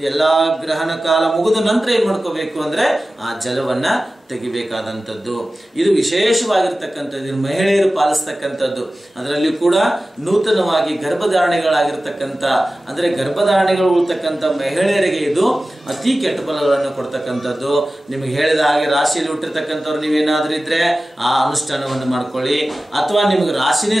ಎಲ್ಲಾ ಗ್ರಹಣ ಕಾಲ ಮುಗಿದ ನಂತರ ಏನ್ ಮಾಡ್ಕೋಬೇಕು ಅಂದ್ರೆ ಆ ಜಲವನ್ನ ತೆಗಿಬೇಕಾದಂಥದ್ದು. ಇದು ವಿಶೇಷವಾಗಿರ್ತಕ್ಕಂಥದ್ದು. ಮಹಿಳೆಯರು ಪಾಲಿಸ್ತಕ್ಕಂಥದ್ದು. ಅದರಲ್ಲಿ ಕೂಡ ನೂತನವಾಗಿ ಗರ್ಭಧಾರಣೆಗಳಾಗಿರ್ತಕ್ಕಂಥ, ಅಂದರೆ ಗರ್ಭಧಾರಣೆಗಳು ಉಳ್ತಕ್ಕಂಥ ಮಹಿಳೆಯರಿಗೆ ಇದು ಅತಿ ಕೆಟ್ಟ ಫಲಗಳನ್ನು ಕೊಡ್ತಕ್ಕಂಥದ್ದು. ನಿಮಗೆ ಹೇಳಿದ ಹಾಗೆ ರಾಶಿಯಲ್ಲಿ ಹುಟ್ಟಿರ್ತಕ್ಕಂಥವ್ರು ನೀವೇನಾದ್ರೂ ಇದ್ರೆ ಆ ಅನುಷ್ಠಾನವನ್ನು ಮಾಡ್ಕೊಳ್ಳಿ. ಅಥವಾ ನಿಮಗೆ ರಾಶಿನೇ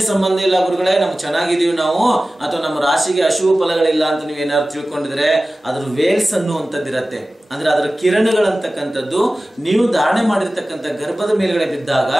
ಸಂಬಂಧ ಇಲ್ಲ ಗುರುಗಳೇ, ನಮ್ಗೆ ಚೆನ್ನಾಗಿದ್ದೀವಿ ನಾವು, ಅಥವಾ ನಮ್ಮ ರಾಶಿಗೆ ಅಶುಭ ಫಲಗಳಿಲ್ಲ ಅಂತ ನೀವೇನಾದ್ರು ತಿಳ್ಕೊಂಡಿದ್ರೆ, ಅದ್ರ ವೇಲ್ಸ್ ಅನ್ನುವಂಥದ್ದಿರತ್ತೆ. ಅಂದ್ರೆ ಅದರ ಕಿರಣಗಳಂತಕ್ಕಂಥದ್ದು, ನೀವು ಧಾರಣೆ ಮಾಡಿರ್ತಕ್ಕಂಥ ಗರ್ಭದ ಮೇಲ್ಗಡೆ ಬಿದ್ದಾಗ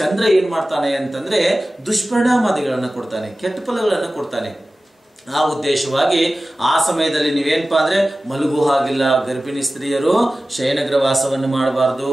ಚಂದ್ರ ಏನ್ ಮಾಡ್ತಾನೆ ಅಂತಂದ್ರೆ ದುಷ್ಪರಿಣಾಮಾದಿಗಳನ್ನು ಕೊಡ್ತಾನೆ, ಕೆಟ್ಟ ಫಲಗಳನ್ನು ಕೊಡ್ತಾನೆ. ಆ ಉದ್ದೇಶವಾಗಿ ಆ ಸಮಯದಲ್ಲಿ ನೀವೇನಪ್ಪ ಅಂದ್ರೆ ಮಲಗು ಹಾಗಿಲ್ಲ, ಗರ್ಭಿಣಿ ಸ್ತ್ರೀಯರು ಶಯನಗ್ರವಾಸವನ್ನು ಮಾಡಬಾರ್ದು.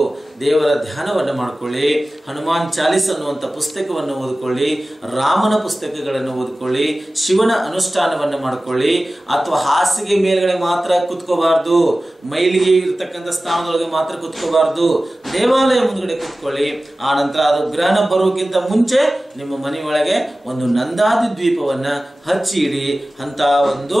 ದೇವರ ಧ್ಯಾನವನ್ನು ಮಾಡಿಕೊಳ್ಳಿ, ಹನುಮಾನ್ ಚಾಲೀಸ್ ಅನ್ನುವಂಥ ಪುಸ್ತಕವನ್ನು ಓದ್ಕೊಳ್ಳಿ, ರಾಮನ ಪುಸ್ತಕಗಳನ್ನು ಓದ್ಕೊಳ್ಳಿ, ಶಿವನ ಅನುಷ್ಠಾನವನ್ನು ಮಾಡಿಕೊಳ್ಳಿ, ಅಥವಾ ಹಾಸಿಗೆ ಮೇಲ್ಗಡೆ ಮಾತ್ರ ಕುತ್ಕೋಬಾರ್ದು, ಮೈಲಿಗೆ ಇರತಕ್ಕಂಥ ಸ್ಥಾನದೊಳಗೆ ಮಾತ್ರ ಕುತ್ಕೋಬಾರ್ದು, ದೇವಾಲಯ ಮುಂದ್ಗಡೆ ಕುತ್ಕೊಳ್ಳಿ. ಆ ನಂತರ ಅದು ಗ್ರಹಣ ಬರೋಕ್ಕಿಂತ ಮುಂಚೆ ನಿಮ್ಮ ಮನೆಯೊಳಗೆ ಒಂದು ನಂದಾದಿ ದ್ವೀಪವನ್ನ ಹಚ್ಚಿ ಇಡಿ. ಅಂತ ಒಂದು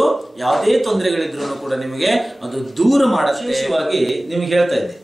ಯಾವುದೇ ತೊಂದರೆಗಳಿದ್ರು ಕೂಡ ನಿಮಗೆ ಅದು ದೂರ ಮಾಡ ವಿಶೇಷವಾಗಿ ನಿಮಗೆ ಹೇಳ್ತಾ ಇದ್ದೆ.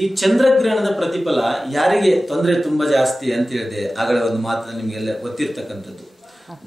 ಈ ಚಂದ್ರಗ್ರಹಣದ ಪ್ರತಿಫಲ ಯಾರಿಗೆ ತೊಂದರೆ ತುಂಬಾ ಜಾಸ್ತಿ ಅಂತ ಹೇಳಿದೆ, ಆಗಲೇ ಒಂದು ಮಾತ್ರ ನಿಮಗೆಲ್ಲ ಗೊತ್ತಿರ್ತಕ್ಕಂಥದ್ದು.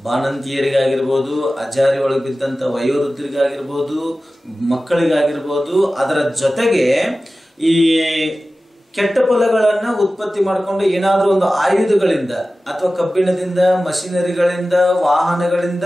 ಬಾಣಂತಿಯರಿಗಾಗಿರ್ಬೋದು, ಅಜಾರಿ ಒಳಗೆ ಬಿದ್ದಂಥ ವಯೋವೃದ್ಧರಿಗಾಗಿರ್ಬೋದು, ಮಕ್ಕಳಿಗಾಗಿರ್ಬೋದು, ಅದರ ಜೊತೆಗೆ ಈ ಕೆಟ್ಟ ಫಲಗಳನ್ನ ಉತ್ಪತ್ತಿ ಮಾಡಿಕೊಂಡು ಏನಾದರೂ ಒಂದು ಆಯುಧಗಳಿಂದ ಅಥವಾ ಕಬ್ಬಿಣದಿಂದ, ಮಷಿನರಿಗಳಿಂದ, ವಾಹನಗಳಿಂದ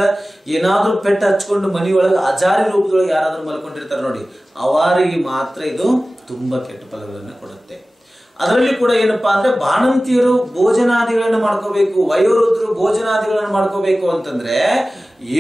ಏನಾದರೂ ಪೆಟ್ಟು ಹಚ್ಕೊಂಡು ಮನೆಯೊಳಗೆ ಅಜಾರಿ ರೂಪದೊಳಗೆ ಯಾರಾದರೂ ಮಲ್ಕೊಂಡಿರ್ತಾರೆ ನೋಡಿ, ಅವರಿಗೆ ಮಾತ್ರ ಇದು ತುಂಬಾ ಕೆಟ್ಟ ಫಲಗಳನ್ನು ಕೊಡುತ್ತೆ. ಅದರಲ್ಲಿ ಕೂಡ ಏನಪ್ಪಾ ಅಂದ್ರೆ ಬಾಣಂತಿಯರು ಭೋಜನಾದಿಗಳನ್ನು ಮಾಡ್ಕೋಬೇಕು, ವಯೋವೃದ್ಧರು ಭೋಜನಾದಿಗಳನ್ನು ಮಾಡ್ಕೋಬೇಕು ಅಂತಂದ್ರೆ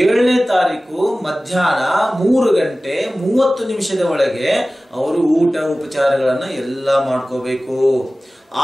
ಏಳನೇ ತಾರೀಕು ಮಧ್ಯಾಹ್ನ ಮೂರು ಗಂಟೆ ಮೂವತ್ತು ನಿಮಿಷದ ಒಳಗೆ ಅವರು ಊಟ ಉಪಚಾರಗಳನ್ನ ಎಲ್ಲ ಮಾಡ್ಕೋಬೇಕು.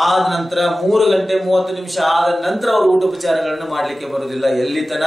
ಆದ ನಂತರ ಮೂರು ಗಂಟೆ ಮೂವತ್ತು ನಿಮಿಷ ಆದ ನಂತರ ಅವರು ಊಟ ಉಪಚಾರಗಳನ್ನು ಮಾಡ್ಲಿಕ್ಕೆ ಬರುವುದಿಲ್ಲ ಎಲ್ಲಿ ತನ?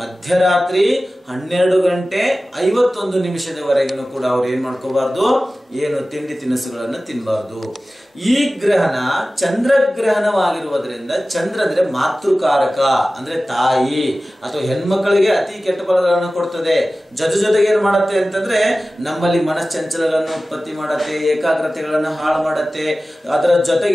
ಮಧ್ಯರಾತ್ರಿ ಹನ್ನೆರಡು ಗಂಟೆ ಐವತ್ತೊಂದು ನಿಮಿಷದವರೆಗೂ ಕೂಡ ಅವ್ರು ಏನ್ ಮಾಡ್ಕೋಬಾರ್ದು? ಏನು ತಿಂಡಿ ತಿನಿಸುಗಳನ್ನು ತಿನ್ನಬಾರ್ದು ಈ ಗ್ರಹಣ ಚಂದ್ರಗ್ರಹಣವಾಗಿರುವುದರಿಂದ ಚಂದ್ರ ಅಂದ್ರೆ ಮಾತೃಕಾರಕ, ಅಂದ್ರೆ ತಾಯಿ, ಅಥವಾ ಹೆಣ್ಮಕ್ಕಳಿಗೆ ಅತಿ ಕೆಟ್ಟ ಫಲಗಳನ್ನು ಕೊಡ್ತದೆ. ಜೊತೆ ಜೊತೆಗೆ ಏನ್ ಮಾಡತ್ತೆ ಅಂತಂದ್ರೆ ನಮ್ಮಲ್ಲಿ ಮನಶ್ಚಂಚಲಗಳನ್ನು ಉತ್ಪತ್ತಿ ಮಾಡತ್ತೆ, ಏಕಾಗ್ರತೆಗಳನ್ನು ಹಾಳು ಮಾಡತ್ತೆ, ಅದರ ಜೊತೆಗೆ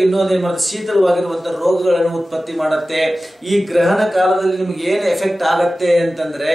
ಇನ್ನೊಂದು ಏನ್ ಮಾಡುತ್ತೆ ಶೀತಲವಾಗಿರುವಂತಹ ರೋಗಗಳನ್ನು ಉತ್ಪತ್ತಿ ಮಾಡತ್ತೆ. ಈ ಗ್ರಹಣ ಕಾಲದಲ್ಲಿ ನಿಮ್ಗೆ ಏನ್ ಎಫೆಕ್ಟ್ ಆಗತ್ತೆ ಅಂತಂದ್ರೆ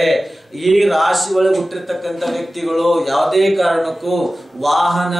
ಈ ರಾಶಿ ಒಳಗೆ ಹುಟ್ಟಿರ್ತಕ್ಕಂಥ ವ್ಯಕ್ತಿಗಳು ಯಾವುದೇ ಕಾರಣಕ್ಕೂ ವಾಹನ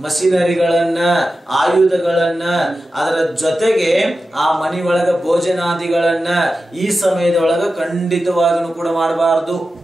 ಮಷಿನರಿಗಳನ್ನ ಆಯುಧಗಳನ್ನ, ಅದರ ಜೊತೆಗೆ ಆ ಮನೆಯೊಳಗ ಭೋಜನಾದಿಗಳನ್ನ ಈ ಸಮಯದೊಳಗ ಖಂಡಿತವಾಗಿನೂ ಕೂಡ ಮಾಡಬಾರದು.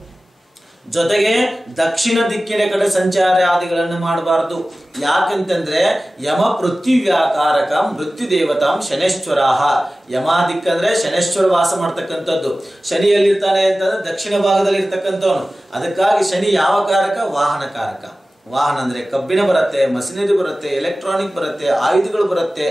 ಜೊತೆಗೆ ದಕ್ಷಿಣ ದಿಕ್ಕಿನ ಕಡೆ ಸಂಚಾರ ಆದಿಗಳನ್ನು ಮಾಡಬಾರದು. ಯಾಕಂತಂದ್ರೆ, ಯಮ ಪೃಥ್ವಿವ್ಯಾಕಾರಕ ಮೃತ್ಯು ದೇವತಾಂ ಶನೇಶ್ವರಾಹ. ಯಮ ದಿಕ್ಕಂದ್ರೆ ಶನೇಶ್ವರ ವಾಸ ಮಾಡ್ತಕ್ಕಂಥದ್ದು. ಶನಿ ಎಲ್ಲಿರ್ತಾನೆ ಅಂತಂದ್ರೆ ದಕ್ಷಿಣ ಭಾಗದಲ್ಲಿ ಇರ್ತಕ್ಕಂಥವನು ಅದಕ್ಕಾಗಿ ಶನಿ ಯಾವ ಕಾರಕ? ವಾಹನ ಕಾರಕ ವಾಹನ ಅಂದ್ರೆ ಕಬ್ಬಿನ ಬರುತ್ತೆ ಮಷಿನರಿ ಬರುತ್ತೆ ಎಲೆಕ್ಟ್ರಾನಿಕ್ ಬರುತ್ತೆ, ಆಯುಧಗಳು ಬರುತ್ತೆ.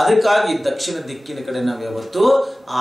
ಅದಕ್ಕಾಗಿ ದಕ್ಷಿಣ ದಿಕ್ಕಿನ ಕಡೆ ನಾವು ಯಾವತ್ತು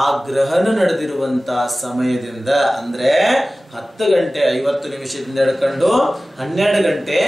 ಆ ಗ್ರಹನ ನಡೆದಿರುವಂತ ಸಮಯದಿಂದ ಅಂದ್ರೆ ಹತ್ತು ಗಂಟೆ ಐವತ್ತು ನಿಮಿಷದಿಂದ ಹಿಡ್ಕೊಂಡು ಹನ್ನೆರಡು ಗಂಟೆ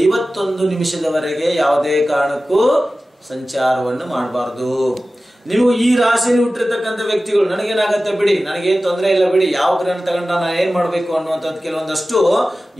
ಐವತ್ತೊಂದು ನಿಮಿಷದವರೆಗೆ ಯಾವುದೇ ಕಾರಣಕ್ಕೂ ಸಂಚಾರವನ್ನು ಮಾಡಬಾರ್ದು. ನೀವು ಈ ರಾಶಿಯಲ್ಲಿ ಹುಟ್ಟಿರ್ತಕ್ಕಂಥ ವ್ಯಕ್ತಿಗಳು, ನನಗೇನಾಗತ್ತೆ ಬಿಡಿ, ನನಗೇನು ತೊಂದರೆ ಇಲ್ಲ ಬಿಡಿ, ಯಾವ ಗ್ರಹಣ ತಗೊಂಡ ನಾನು ಏನು ಮಾಡಬೇಕು ಅನ್ನುವಂಥದ್ದು ಕೆಲವೊಂದಷ್ಟು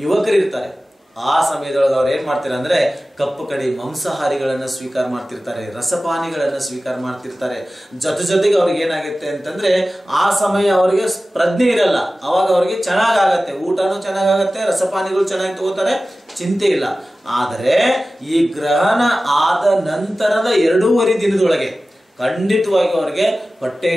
ಯುವಕರಿರ್ತಾರೆ. ಆ ಸಮಯದೊಳಗೆ ಅವ್ರು ಏನ್ ಮಾಡ್ತಾರೆ ಅಂದ್ರೆ ಕಪ್ಪು ಕಡಿ ಮಾಂಸಾಹಾರಿಗಳನ್ನ ಸ್ವೀಕಾರ ಮಾಡ್ತಿರ್ತಾರೆ, ರಸಪಾನಿಗಳನ್ನ ಸ್ವೀಕಾರ ಮಾಡ್ತಿರ್ತಾರೆ. ಜೊತೆ ಜೊತೆಗೆ ಅವ್ರಿಗೆ ಏನಾಗುತ್ತೆ ಅಂತಂದ್ರೆ ಆ ಸಮಯ ಅವರಿಗೆ ಪ್ರಜ್ಞೆ ಇರಲ್ಲ. ಅವಾಗ ಅವ್ರಿಗೆ ಚೆನ್ನಾಗಾಗತ್ತೆ. ಊಟನೂ ಚೆನ್ನಾಗಾಗತ್ತೆ, ರಸಪಾನಿಗಳು ಚೆನ್ನಾಗಿ ತಗೋತಾರೆ, ಚಿಂತೆ ಇಲ್ಲ. ಆದರೆ ಈ ಗ್ರಹಣ ಆದ ನಂತರದ ಎರಡೂವರೆ ದಿನದೊಳಗೆ ಖಂಡಿತವಾಗಿ ಅವ್ರಿಗೆ ಹೊಟ್ಟೆ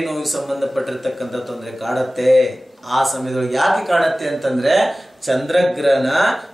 ನೋವಿಗೆ ಸಂಬಂಧಪಟ್ಟಿರ್ತಕ್ಕಂಥ ತೊಂದರೆ ಕಾಡತ್ತೆ. ಆ ಸಮಯದೊಳಗೆ ಯಾಕೆ ಕಾಡತ್ತೆ ಅಂತಂದ್ರೆ ಚಂದ್ರಗ್ರಹಣ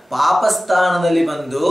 ಪಾಪಸ್ಥಾನದಲ್ಲಿ ಬಂದು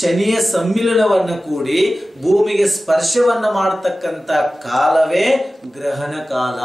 ಶನಿಯ ಸಮ್ಮಿಲನವನ್ನು ಕೂಡಿ ಭೂಮಿಗೆ ಸ್ಪರ್ಶವನ್ನು ಮಾಡತಕ್ಕಂತ ಕಾಲವೇ ಗ್ರಹಣ ಕಾಲ.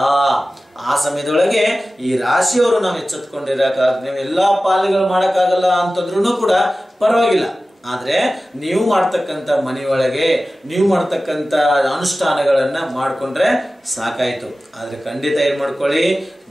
ಆ ಸಮಯದೊಳಗೆ ಈ ರಾಶಿಯವರು ನಾವು ಎಚ್ಚೆತ್ಕೊಂಡಿರಕ ನೀವು ಎಲ್ಲಾ ಪಾಲುಗಳು ಮಾಡಕ್ಕಾಗಲ್ಲ ಅಂತಂದ್ರೂ ಕೂಡ ಪರವಾಗಿಲ್ಲ. ಆದ್ರೆ ನೀವು ಮಾಡ್ತಕ್ಕಂಥ ಮನೆಯೊಳಗೆ, ನೀವು ಮಾಡ್ತಕ್ಕಂಥ ಅನುಷ್ಠಾನಗಳನ್ನು ಮಾಡ್ಕೊಂಡ್ರೆ ಸಾಕಾಯಿತು. ಆದರೆ ಖಂಡಿತ ಏನು ಮಾಡ್ಕೊಳ್ಳಿ,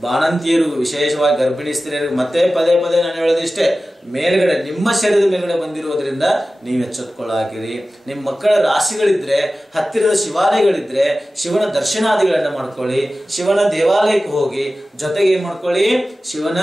ಬಾಣಂತಿಯರು ವಿಶೇಷವಾಗಿ ಗರ್ಭಿಣಿ ಸ್ತ್ರೀಯರಿಗೆ ಮತ್ತೆ ಪದೇ ಪದೇ ನಾನು ಹೇಳೋದು ಇಷ್ಟೇ, ಮೇಲ್ಗಡೆ, ನಿಮ್ಮ ಶರೀರದ ಮೇಲ್ಗಡೆ ಬಂದಿರೋದ್ರಿಂದ ನೀವು ಎಚ್ಚೆತ್ಕೊಳ್ಳಾಗಿರಿ ನಿಮ್ಮ ಮಕ್ಕಳ ರಾಶಿಗಳಿದ್ರೆ, ಹತ್ತಿರದ ಶಿವಾಲಯಗಳಿದ್ರೆ, ಶಿವನ ದರ್ಶನಾದಿಗಳನ್ನು ಮಾಡ್ಕೊಳ್ಳಿ, ಶಿವನ ದೇವಾಲಯಕ್ಕೆ ಹೋಗಿ ಜೊತೆಗೆ ಏನು ಮಾಡ್ಕೊಳ್ಳಿ, ಶಿವನ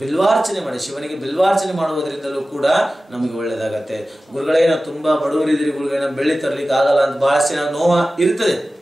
ಬಿಲ್ವಾರ್ಚನೆ ಮಾಡಿ, ಶಿವನಿಗೆ ಬಿಲ್ವಾರ್ಚನೆ ಮಾಡುವುದರಿಂದಲೂ ಕೂಡ ನಮಗೆ ಒಳ್ಳೆಯದಾಗತ್ತೆ. ಗುರುಗಳೇನ ತುಂಬಾ ಬಡವರಿದ್ದೀರಿ ಗುರುಗಳೇನ ಬೆಳ್ಳಿ ತರಲಿಕ್ಕೆ ಆಗಲ್ಲ ಅಂತ ಜನ ನೋವ ಇರ್ತದೆ.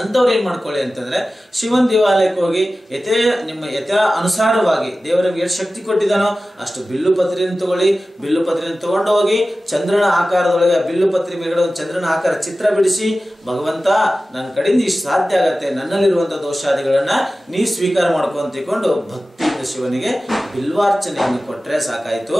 ಅಂಥವ್ರು ಏನು ಮಾಡ್ಕೊಳ್ಳಿ ಅಂತಂದರೆ ಶಿವನ ದೇವಾಲಯಕ್ಕೆ ಹೋಗಿ ಯಥೇ ನಿಮ್ಮ ಯಥಾ ಅನುಸಾರವಾಗಿ ದೇವರಿಗೆ ಎಷ್ಟು ಶಕ್ತಿ ಕೊಟ್ಟಿದ್ದಾನೋ ಅಷ್ಟು ಬಿಲ್ಲು ಪತ್ರಿಯನ್ನು ತಗೊಳ್ಳಿ, ಬಿಲ್ಲು ಪತ್ರಿಯನ್ನು ತಗೊಂಡು ಹೋಗಿ ಚಂದ್ರನ ಆಕಾರದೊಳಗೆ ಆ ಬಿಲ್ಲು ಪತ್ರಿ ಮೇಲೆ ಒಂದು ಚಂದ್ರನ ಆಕಾರ ಚಿತ್ರ ಬಿಡಿಸಿ, ಭಗವಂತ ನನ್ನ ಕಡೆಯಿಂದ ಇಷ್ಟು ಸಾಧ್ಯ ಆಗತ್ತೆ, ನನ್ನಲ್ಲಿರುವಂಥ ದೋಷಾದಿಗಳನ್ನು ನೀ ಸ್ವೀಕಾರ ಮಾಡ್ಕೊಂತಿಕೊಂಡು ಭಕ್ತಿಯಿಂದ ಶಿವನಿಗೆ ಬಿಲ್ವಾರ್ಚನೆಯನ್ನು ಕೊಟ್ಟರೆ ಸಾಕಾಯಿತು.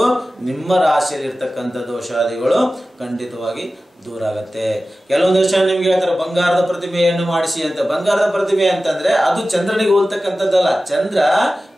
ನಿಮ್ಮ ರಾಶಿಯಲ್ಲಿರ್ತಕ್ಕಂಥ ದೋಷಾದಿಗಳು ಖಂಡಿತವಾಗಿ ದೂರ ಆಗತ್ತೆ ಕೆಲವೊಂದು ವರ್ಷ ನಿಮ್ಗೆ ಹೇಳ್ತಾರೆ, ಬಂಗಾರದ ಪ್ರತಿಮೆಯನ್ನು ಮಾಡಿಸಿ ಅಂತ. ಬಂಗಾರದ ಪ್ರತಿಮೆ ಅಂತಂದ್ರೆ ಅದು ಚಂದ್ರನಿಗೆ ಹೋಲ್ತಕ್ಕಂಥದ್ದಲ್ಲ ಚಂದ್ರ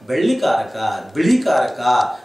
ಬೆಳ್ಳಿಕಾರಕ ಬಿಳಿಕಾರಕ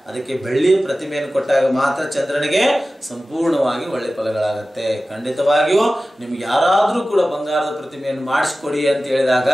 ಅದಕ್ಕೆ ಬೆಳ್ಳಿಯ ಪ್ರತಿಮೆಯನ್ನು ಕೊಟ್ಟಾಗ ಮಾತ್ರ ಚಂದ್ರನಿಗೆ ಸಂಪೂರ್ಣವಾಗಿ ಒಳ್ಳೆ ಫಲಗಳಾಗತ್ತೆ. ಖಂಡಿತವಾಗಿಯೂ ನಿಮ್ಗೆ ಯಾರಾದರೂ ಕೂಡ ಬಂಗಾರದ ಪ್ರತಿಮೆಯನ್ನು ಮಾಡಿಸ್ಕೊಡಿ ಅಂತ ಹೇಳಿದಾಗ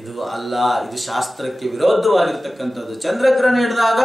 ಇದು ಅಲ್ಲ, ಇದು ಶಾಸ್ತ್ರಕ್ಕೆ ವಿರೋಧವಾಗಿರ್ತಕ್ಕಂಥದ್ದು. ಚಂದ್ರಗ್ರಹಣ ಹಿಡಿದಾಗ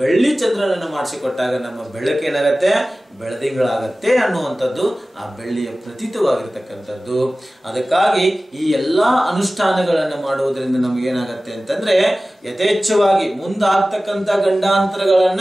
ಬೆಳ್ಳಿ ಚಂದ್ರನನ್ನು ಮಾಡಿಸಿಕೊಟ್ಟಾಗ ನಮ್ಮ ಬೆಳಕೇನಾಗತ್ತೆ ಬೆಳದಿಂಗಳಾಗತ್ತೆ ಅನ್ನುವಂಥದ್ದು ಆ ಬೆಳ್ಳಿಯ ಪ್ರತೀತವಾಗಿರ್ತಕ್ಕಂಥದ್ದು. ಅದಕ್ಕಾಗಿ ಈ ಎಲ್ಲಾ ಅನುಷ್ಠಾನಗಳನ್ನು ಮಾಡುವುದರಿಂದ ನಮಗೇನಾಗತ್ತೆ ಅಂತಂದ್ರೆ ಯಥೇಚ್ಛವಾಗಿ ಮುಂದಾಗ್ತಕ್ಕಂಥ ಗಂಡಾಂತರಗಳನ್ನ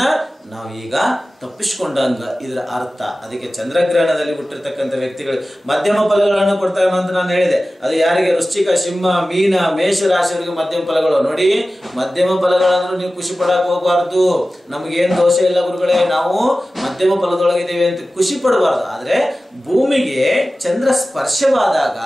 ನಾವೀಗ ತಪ್ಪಿಸ್ಕೊಂಡಂಗ ಇದರ ಅರ್ಥ. ಅದಕ್ಕೆ ಚಂದ್ರಗ್ರಹಣದಲ್ಲಿ ಹುಟ್ಟಿರ್ತಕ್ಕಂಥ ವ್ಯಕ್ತಿಗಳು ಮಧ್ಯಮ ಫಲಗಳನ್ನು ಕೊಡ್ತಾರೆ ಅಂತ ನಾನು ಹೇಳಿದೆ. ಅದು ಯಾರಿಗೆ? ವೃಶ್ಚಿಕ, ಸಿಂಹ, ಮೀನ ಮೇಷ ರಾಶಿಯವರಿಗೆ ಮಧ್ಯಮ ಫಲಗಳು. ನೋಡಿ, ಮಧ್ಯಮ ಫಲಗಳಂದ್ರೂ ನೀವು ಖುಷಿ ಪಡಕ್ ಹೋಗಬಾರ್ದು. ನಮಗೇನ್ ದೋಷ ಇಲ್ಲ ಗುರುಗಳೇ, ನಾವು ಮಧ್ಯಮ ಫಲದೊಳಗಿದ್ದೇವೆ ಅಂತ ಖುಷಿ ಪಡಬಾರ್ದು. ಆದ್ರೆ ಭೂಮಿಗೆ ಚಂದ್ರ ಸ್ಪರ್ಶವಾದಾಗ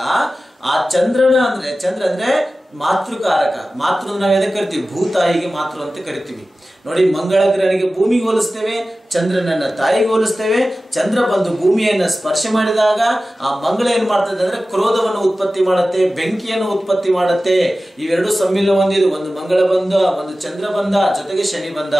ಆ ಚಂದ್ರನ ಅಂದ್ರೆ, ಚಂದ್ರ ಅಂದ್ರೆ ಮಾತೃಕಾರಕ. ಮಾತೃ ನಾವೇ ನಾವು ಎದಕ್ಕೆ ಕರಿತೀವಿ? ಭೂತಾಯಿಗೆ ಮಾತೃ ಅಂತ ಕರಿತೀವಿ. ನೋಡಿ ಮಂಗಳ ಗ್ರಹನಿಗೆ ಭೂಮಿಗೆ ಹೋಲಿಸ್ತೇವೆ ಚಂದ್ರನನ್ನ ತಾಯಿಗೆ ಹೋಲಿಸ್ತೇವೆ. ಚಂದ್ರ ಬಂದು ಭೂಮಿಯನ್ನ ಸ್ಪರ್ಶ ಮಾಡಿದಾಗ ಆ ಮಂಗಳ ಏನ್ ಮಾಡ್ತದೆ ಅಂದ್ರೆ ಕ್ರೋಧವನ್ನು ಉತ್ಪತ್ತಿ ಮಾಡುತ್ತೆ, ಬೆಂಕಿಯನ್ನು ಉತ್ಪತ್ತಿ ಮಾಡುತ್ತೆ. ಇವೆರಡು ಸಮ್ಮಿಲ ಹೊಂದಿದ್ದು. ಒಂದು ಮಂಗಳ ಬಂದ, ಒಂದು ಚಂದ್ರ ಬಂದ, ಜೊತೆಗೆ ಶನಿ ಬಂದ.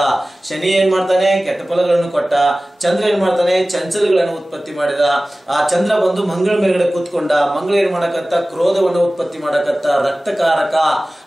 ಶನಿ ಏನ್ ಮಾಡ್ತಾನೆ? ಕೆಟ್ಟ ಫಲಗಳನ್ನು ಕೊಟ್ಟ. ಚಂದ್ರ ಏನ್ ಮಾಡ್ತಾನೆ? ಚಂಚಲಗಳನ್ನು ಉತ್ಪತ್ತಿ ಮಾಡಿದ. ಆ ಚಂದ್ರ ಬಂದು ಮಂಗಳ ಮೇಲ್ಗಡೆ ಕೂತ್ಕೊಂಡ. ಮಂಗಳ ಏನ್ ಮಾಡಕತ್ತ? ಕ್ರೋಧವನ್ನು ಉತ್ಪತ್ತಿ ಮಾಡಕತ್ತ. ರಕ್ತಕಾರಕ.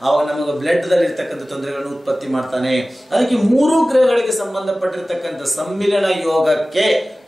ಅವಾಗ ನಮಗೆ ಬ್ಲಡ್ ದಲ್ಲಿ ಇರ್ತಕ್ಕಂಥ ತೊಂದರೆಗಳನ್ನು ಉತ್ಪತ್ತಿ ಮಾಡ್ತಾನೆ. ಅದಕ್ಕೆ ಮೂರು ಗ್ರಹಗಳಿಗೆ ಸಂಬಂಧಪಟ್ಟಿರ್ತಕ್ಕಂಥ ಸಮ್ಮಿಲನ ಯೋಗಕ್ಕೆ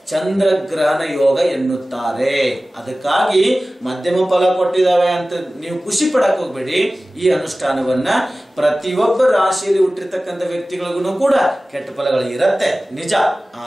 ಚಂದ್ರಗ್ರಹಣ ಯೋಗ ಎನ್ನುತ್ತಾರೆ. ಅದಕ್ಕಾಗಿ ಮಧ್ಯಮ ಫಲ ಕೊಟ್ಟಿದ್ದಾವೆ ಅಂತ ನೀವು ಖುಷಿ ಪಡಕ್ ಹೋಗ್ಬೇಡಿ. ಈ ಅನುಷ್ಠಾನವನ್ನ ಪ್ರತಿಯೊಬ್ಬ ರಾಶಿಯಲ್ಲಿ ಹುಟ್ಟಿರ್ತಕ್ಕಂಥ ವ್ಯಕ್ತಿಗಳಿಗೂ ಕೂಡ ಕೆಟ್ಟ ಫಲಗಳು ಇರತ್ತೆ, ನಿಜ.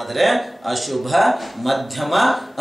ಆದರೆ ಅಶುಭ, ಮಧ್ಯಮ,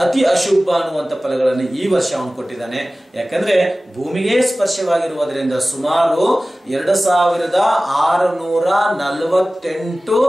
ಅತಿ ಅಶುಭ ಅನ್ನುವಂಥ ಫಲಗಳನ್ನು ಈ ವರ್ಷ ಅವನು ಕೊಟ್ಟಿದ್ದಾನೆ. ಯಾಕಂದ್ರೆ ಭೂಮಿಗೆ ಸ್ಪರ್ಶವಾಗಿರುವುದರಿಂದ ಸುಮಾರು ಎರಡು ಸಾವಿರದ ಆರುನೂರ ನಲವತ್ತೆಂಟು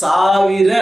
ಸಾವಿರ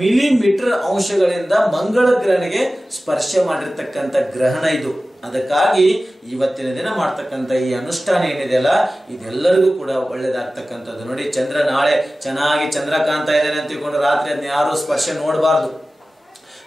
ಮಿಲಿಮೀಟರ್ ಅಂಶಗಳಿಂದ ಮಂಗಳ ಗ್ರಹಣಿಗೆ ಸ್ಪರ್ಶ ಮಾಡಿರ್ತಕ್ಕಂಥ ಗ್ರಹಣ ಇದು. ಅದಕ್ಕಾಗಿ ಇವತ್ತಿನ ದಿನ ಮಾಡ್ತಕ್ಕಂಥ ಈ ಅನುಷ್ಠಾನ ಏನಿದೆಯಲ್ಲ ಇದೆಲ್ಲರಿಗೂ ಕೂಡ ಒಳ್ಳೇದಾಗ್ತಕ್ಕಂಥದ್ದು. ನೋಡಿ, ಚಂದ್ರ ನಾಳೆ ಚೆನ್ನಾಗಿ ಚಂದ್ರ ಕಾಣ್ತಾ ಇದ್ದಾನೆ ಅಂತ ತಿಳ್ಕೊಂಡು ರಾತ್ರಿ ಅದನ್ನ ಯಾರು ಸ್ಪರ್ಶ ನೋಡಬಾರ್ದು.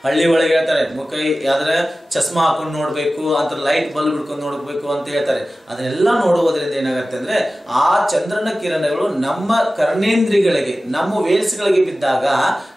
ಹಳ್ಳಿ ಒಳಗೆ ಹೇಳ್ತಾರೆ ಮುಖ ಯಾವ್ದ್ರೆ ಚಸ್ಮಾ ಹಾಕೊಂಡು ನೋಡ್ಬೇಕು ಅಂತ ಲೈಟ್ ಬಲ್ಬ್ ಹಿಡ್ಕೊಂಡು ನೋಡ್ಬೇಕು ಅಂತ ಹೇಳ್ತಾರೆ. ಅದನ್ನೆಲ್ಲ ನೋಡುವುದರಿಂದ ಏನಾಗುತ್ತೆ ಅಂದ್ರೆ, ಆ ಚಂದ್ರನ ಕಿರಣಗಳು ನಮ್ಮ ಕರ್ಣೇಂದ್ರಿಗಳಿಗೆ, ನಮ್ಮ ವೇಲ್ಸ್ಗಳಿಗೆ ಬಿದ್ದಾಗ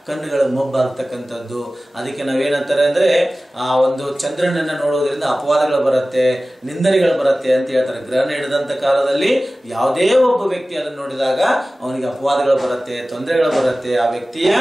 ಕಣ್ಣುಗಳು ಮೊಬ್ಬಾಗ್ತಕ್ಕಂಥದ್ದು. ಅದಕ್ಕೆ ನಾವೇನಂತಾರೆ ಅಂದರೆ, ಆ ಒಂದು ಚಂದ್ರನನ್ನು ನೋಡೋದ್ರಿಂದ ಅಪವಾದಗಳು ಬರುತ್ತೆ, ನಿಂದನೆಗಳು ಬರುತ್ತೆ ಅಂತ ಹೇಳ್ತಾರೆ. ಗ್ರಹಣ ಹಿಡಿದಂಥ ಕಾಲದಲ್ಲಿ ಯಾವುದೇ ಒಬ್ಬ ವ್ಯಕ್ತಿ ಅದನ್ನು ನೋಡಿದಾಗ ಅವನಿಗೆ ಅಪವಾದಗಳು ಬರುತ್ತೆ, ತೊಂದರೆಗಳು ಬರುತ್ತೆ. ಆ ವ್ಯಕ್ತಿಯ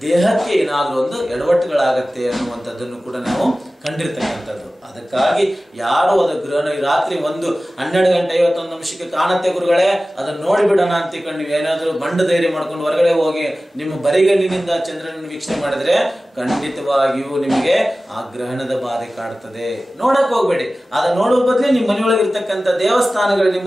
ದೇಹಕ್ಕೆ ಏನಾದರೂ ಒಂದು ಎಡವಟ್ಟುಗಳಾಗತ್ತೆ ಅನ್ನುವಂಥದ್ದನ್ನು ಕೂಡ ನಾವು ಕಂಡಿರ್ತಕ್ಕಂಥದ್ದು. ಅದಕ್ಕಾಗಿ ಯಾರು ಅದು ಗ್ರಹಣ ರಾತ್ರಿ ಒಂದು ಹನ್ನೆರಡು ಗಂಟೆ ಐವತ್ತೊಂದು ನಿಮಿಷಕ್ಕೆ ಕಾಣತ್ತೆ ಗುರುಗಳೇ, ಅದನ್ನ ನೋಡಿಬಿಡೋಣ ಅಂತ ಕಂಡು ನೀವು ಏನಾದ್ರೂ ಬಂಡ ಧೈರ್ಯ ಮಾಡ್ಕೊಂಡು ಹೊರಗಡೆ ಹೋಗಿ ನಿಮ್ಮ ಬರಿಗಣ್ಣಿನಿಂದ ಚಂದ್ರನ ವೀಕ್ಷಣೆ ಮಾಡಿದ್ರೆ ಖಂಡಿತವಾಗಿಯೂ ನಿಮಗೆ ಆ ಗ್ರಹಣದ ಬಾಧೆ ಕಾಡ್ತದೆ ನೋಡಕ್ ಹೋಗ್ಬೇಡಿ. ಅದನ್ನ ನೋಡುವ ಬದಲು ನಿಮ್ಮ ಮನೆಯೊಳಗಿರ್ತಕ್ಕಂಥ ದೇವಸ್ಥಾನಗಳು, ನಿಮ್ಮ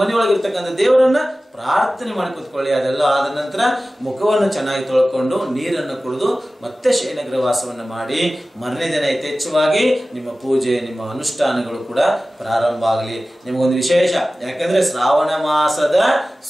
ಮನೆಯೊಳಗಿರ್ತಕ್ಕಂಥ ದೇವರನ್ನ ಪ್ರಾರ್ಥನೆ ಮಾಡಿ ಕೂತ್ಕೊಳ್ಳಿ. ಅದೆಲ್ಲ ಆದ ನಂತರ ಮುಖವನ್ನು ಚೆನ್ನಾಗಿ ತೊಳ್ಕೊಂಡು ನೀರನ್ನು ಕುಡಿದು ಮತ್ತೆ ಶಯನಗ್ರವಾಸವನ್ನು ಮಾಡಿ ಮರನೇ ದಿನ ಯಥೇಚ್ಛವಾಗಿ ನಿಮ್ಮ ಪೂಜೆ, ನಿಮ್ಮ ಅನುಷ್ಠಾನಗಳು ಕೂಡ ಪ್ರಾರಂಭ ಆಗಲಿ. ನಿಮಗೊಂದು ವಿಶೇಷ, ಯಾಕಂದ್ರೆ ಶ್ರಾವಣ ಮಾಸದ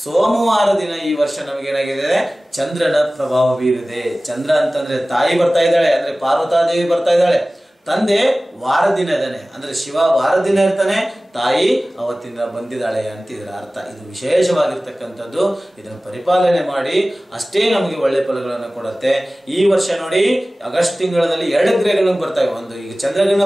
ಸೋಮವಾರ ದಿನ ಈ ವರ್ಷ ನಮಗೇನಾಗಿದೆ? ಚಂದ್ರನ ಪ್ರಭಾವ ಬೀರಿದೆ. ಚಂದ್ರ ಅಂತಂದ್ರೆ ತಾಯಿ ಬರ್ತಾ ಇದ್ದಾಳೆ, ಅಂದ್ರೆ ಪಾರ್ವತಾದೇವಿ ಬರ್ತಾ ಇದ್ದಾಳೆ. ತಂದೆ ವಾರ ದಿನ ಇದ್ದಾನೆ, ಅಂದ್ರೆ ಶಿವ ವಾರ ದಿನ ಇರ್ತಾನೆ ತಾಯಿ ಅವತ್ತಿನ ಬಂದಿದ್ದಾಳೆ ಅಂತ ಇದರ ಅರ್ಥ. ಇದು ವಿಶೇಷವಾಗಿರ್ತಕ್ಕಂಥದ್ದು. ಇದನ್ನು ಪರಿಪಾಲನೆ ಮಾಡಿ ಅಷ್ಟೇ ನಮಗೆ ಒಳ್ಳೆ ಫಲಗಳನ್ನು ಕೊಡುತ್ತೆ. ಈ ವರ್ಷ ನೋಡಿ, ಆಗಸ್ಟ್ ತಿಂಗಳಲ್ಲಿ ಎರಡು ಗ್ರಹಗಳು ಬರ್ತವೆ ಒಂದು ಈಗ ಚಂದ್ರಗ್ರಹಣ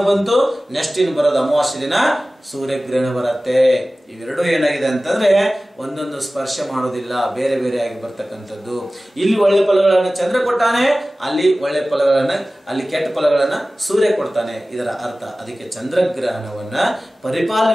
ಬಂತು ನೆಕ್ಸ್ಟ್ ಇನ್ನು ಬರೋದು ಅಮಾವಾಸ್ಯ ದಿನ, ಸೂರ್ಯಗ್ರಹಣ ಬರುತ್ತೆ. ಇವೆರಡು ಏನಾಗಿದೆ ಅಂತಂದ್ರೆ ಒಂದೊಂದು ಸ್ಪರ್ಶ ಮಾಡೋದಿಲ್ಲ, ಬೇರೆ ಬೇರೆಯಾಗಿ ಬರ್ತಕ್ಕಂಥದ್ದು. ಇಲ್ಲಿ ಒಳ್ಳೆ ಫಲಗಳನ್ನು ಚಂದ್ರ ಕೊಟ್ಟಾನೆ, ಅಲ್ಲಿ ಒಳ್ಳೆ ಫಲಗಳನ್ನ, ಅಲ್ಲಿ ಕೆಟ್ಟ ಫಲಗಳನ್ನ ಸೂರ್ಯ ಕೊಡ್ತಾನೆ. ಇದರ ಅರ್ಥ. ಅದಕ್ಕೆ ಚಂದ್ರಗ್ರಹಣವನ್ನ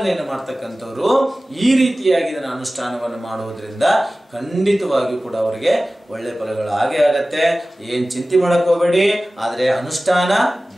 ಪರಿಪಾಲನೆಯನ್ನು ಮಾಡ್ತಕ್ಕಂಥವ್ರು ಈ ರೀತಿಯಾಗಿ ಇದನ್ನ ಅನುಷ್ಠಾನವನ್ನು ಮಾಡುವುದರಿಂದ ಖಂಡಿತವಾಗಿಯೂ ಕೂಡ ಅವರಿಗೆ ಒಳ್ಳೆ ಫಲಗಳು ಹಾಗೆ ಆಗತ್ತೆ. ಏನ್ ಚಿಂತೆ ಮಾಡಕ್ ಹೋಗಬೇಡಿ. ಆದ್ರೆ ಅನುಷ್ಠಾನ,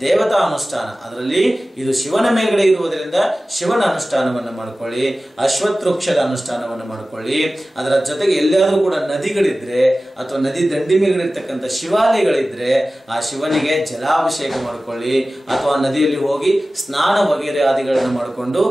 ದೇವತಾ ಅನುಷ್ಠಾನ, ಅದರಲ್ಲಿ ಇದು ಶಿವನ ಮೇಲ್ಗಡೆ ಇರುವುದರಿಂದ ಶಿವನ ಅನುಷ್ಠಾನವನ್ನು ಮಾಡ್ಕೊಳ್ಳಿ ಅಶ್ವತ್ಥವೃಕ್ಷದ ಅನುಷ್ಠಾನವನ್ನು ಮಾಡ್ಕೊಳ್ಳಿ, ಅದರ ಜೊತೆಗೆ ಎಲ್ಲಾದ್ರೂ ಕೂಡ ನದಿಗಳಿದ್ರೆ ಅಥವಾ ನದಿ ದಂಡಿ ಮೇಲ್ಗಡೆ ಇರ್ತಕ್ಕಂಥ ಶಿವಾಲಯಗಳಿದ್ರೆ ಆ ಶಿವನಿಗೆ ಜಲಾಭಿಷೇಕ ಮಾಡ್ಕೊಳ್ಳಿ ಅಥವಾ ನದಿಯಲ್ಲಿ ಹೋಗಿ ಸ್ನಾನ ವಗೇರೆ ಆದಿಗಳನ್ನು ಮಾಡಿಕೊಂಡು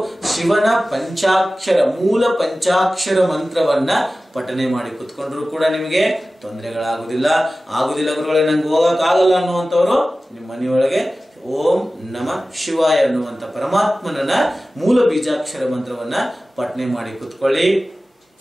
ಶಿವನ ಪಂಚಾಕ್ಷರ, ಮೂಲ ಪಂಚಾಕ್ಷರ ಮಂತ್ರವನ್ನ ಪಠನೆ ಮಾಡಿ ಕುತ್ಕೊಂಡ್ರು ಕೂಡ ನಿಮಗೆ ತೊಂದರೆಗಳಾಗುದಿಲ್ಲ. ಆಗುದಿಲ್ಲ ಗುರುಗಳೇ, ನಂಗೆ ಹೋಗಕ್ಕಾಗಲ್ಲ ಅನ್ನುವಂಥವ್ರು ನಿಮ್ಮ ಮನೆಯೊಳಗೆ ಓಂ ನಮ ಶಿವಾಯ ಅನ್ನುವಂಥ ಪರಮಾತ್ಮನ ಮೂಲ ಬೀಜಾಕ್ಷರ ಮಂತ್ರವನ್ನ ಪಠನೆ ಮಾಡಿ ಕುತ್ಕೊಳ್ಳಿ.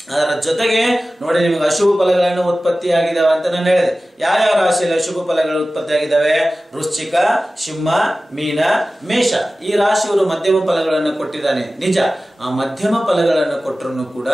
ಅದರ ಜೊತೆಗೆ ನೋಡಿ ನಿಮಗೆ ಅಶುಭ ಫಲಗಳನ್ನು ಉತ್ಪತ್ತಿ ಆಗಿದಾವೆ ಅಂತ ನಾನು ಹೇಳಿದೆ. ಯಾವ್ಯಾವ ಯಾವ ರಾಶಿಯಲ್ಲಿ ಅಶುಭ ಫಲಗಳು ಉತ್ಪತ್ತಿ ಆಗಿದ್ದಾವೆ ವೃಶ್ಚಿಕ, ಸಿಂಹ, ಮೀನ, ಮೇಷ. ಈ ರಾಶಿಯವರು ಮಧ್ಯಮ ಫಲಗಳನ್ನು ಕೊಟ್ಟಿದ್ದಾನೆ. ನಿಜ. ಆ ಮಧ್ಯಮ ಫಲಗಳನ್ನು ಕೊಟ್ಟರು ಕೂಡ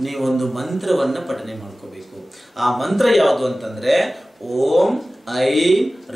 ನೀವೊಂದು ಮಂತ್ರವನ್ನು ಪಠನೆ ಮಾಡ್ಕೋಬೇಕು. ಆ ಮಂತ್ರ ಯಾವುದು ಅಂತಂದ್ರೆ, ಓಂ ಐ,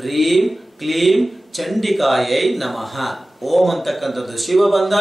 ರೀಂ, ಕ್ಲೀಂ, ಚಂಡಿಕಾಯೈ ನಮಃ. ಓಂ ಅಂತಕ್ಕಂಥದ್ದು ಶಿವ ಬಂದ,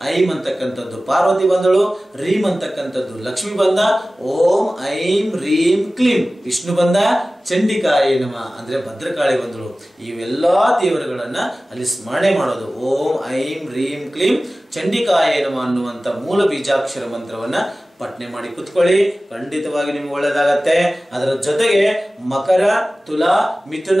ಐಂ ಅಂತಕ್ಕಂಥದ್ದು ಪಾರ್ವತಿ ಬಂದಳು, ರೀಂ ಅಂತಕ್ಕಂಥದ್ದು ಲಕ್ಷ್ಮಿ ಬಂದ, ಓಂ, ಐಂ, ರೀಂ, ಕ್ಲೀಂ. ವಿಷ್ಣು ಬಂದ, ಚಂಡಿಕಾಯಿ ನಮ. ಅಂದ್ರೆ ಭದ್ರಕಾಳಿ ಬಂದಳು. ಇವೆಲ್ಲ ದೇವರುಗಳನ್ನ ಅಲ್ಲಿ ಸ್ಮರಣೆ ಮಾಡೋದು. ಓಂ, ಐಂ, ರೀಂ, ಕ್ಲೀಂ, ಚಂಡಿಕಾಯ ನಮ ಅನ್ನುವಂಥ ಮೂಲ ಬೀಜಾಕ್ಷರ ಮಂತ್ರವನ್ನ ಪಠನೆ ಮಾಡಿ ಕುತ್ಕೊಳ್ಳಿ. ಖಂಡಿತವಾಗಿ ನಿಮ್ಗೆ ಒಳ್ಳೇದಾಗತ್ತೆ. ಅದರ ಜೊತೆಗೆ ಮಕರ, ತುಲಾ, ಮಿಥುನ,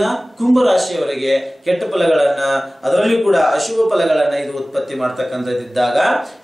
ಕುಂಭ ರಾಶಿಯವರಿಗೆ ಕೆಟ್ಟ ಫಲಗಳನ್ನ, ಅದರಲ್ಲೂ ಕೂಡ ಅಶುಭ ಫಲಗಳನ್ನ ಇದು ಉತ್ಪತ್ತಿ ಮಾಡ್ತಕ್ಕಂಥದ್ದಿದ್ದಾಗ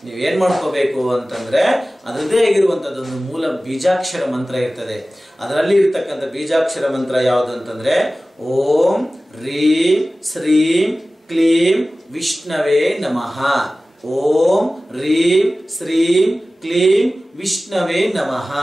ನೀವೇನ್ ಮಾಡ್ಕೋಬೇಕು ಅಂತಂದ್ರೆ ಅದರದೇ ಆಗಿರುವಂತದ್ದೊಂದು ಮೂಲ ಬೀಜಾಕ್ಷರ ಮಂತ್ರ ಇರ್ತದೆ. ಅದರಲ್ಲಿ ಇರ್ತಕ್ಕಂಥ ಬೀಜಾಕ್ಷರ ಮಂತ್ರ ಯಾವುದು ಅಂತಂದ್ರೆ ಓಂ ರೀಂ ಶ್ರೀಂ ಕ್ಲೀಂ ವಿಷ್ಣವೇ ನಮಃ. ಓಂ ರೀಂ ಶ್ರೀಂ ಕ್ಲೀಂ ವಿಷ್ಣವೇ ನಮಃ.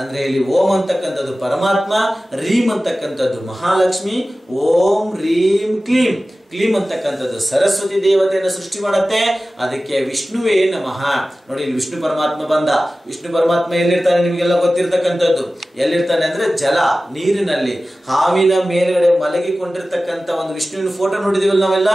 ಅಂದ್ರೆ ಇಲ್ಲಿ ಓಂ ಅಂತಕ್ಕಂಥದ್ದು ಪರಮಾತ್ಮ, ರೀಂ ಅಂತಕ್ಕಂಥದ್ದು ಮಹಾಲಕ್ಷ್ಮಿ, ಓಂ ರೀಂ ಕ್ಲೀಂ. ಕ್ಲೀಂ ಅಂತಕ್ಕಂಥದ್ದು ಸರಸ್ವತಿ ದೇವತೆಯನ್ನು ಸೃಷ್ಟಿ ಮಾಡುತ್ತೆ. ಅದಕ್ಕೆ ವಿಷ್ಣುವೇ ನಮಃ. ನೋಡಿ, ಇಲ್ಲಿ ವಿಷ್ಣು ಪರಮಾತ್ಮ ಬಂದ. ವಿಷ್ಣು ಪರಮಾತ್ಮ ಎಲ್ಲಿರ್ತಾನೆ ನಿಮಗೆಲ್ಲ ಗೊತ್ತಿರ್ತಕ್ಕಂಥದ್ದು? ಎಲ್ಲಿರ್ತಾನೆ ಅಂದ್ರೆ ಜಲ, ನೀರಿನಲ್ಲಿ. ಹಾವಿನ ಮೇಲ್ಗಡೆ ಮಲಗಿಕೊಂಡಿರ್ತಕ್ಕಂಥ ಒಂದು ವಿಷ್ಣುವಿನ ಫೋಟೋ ನೋಡಿದೀವಲ್ಲ ನಾವೆಲ್ಲ?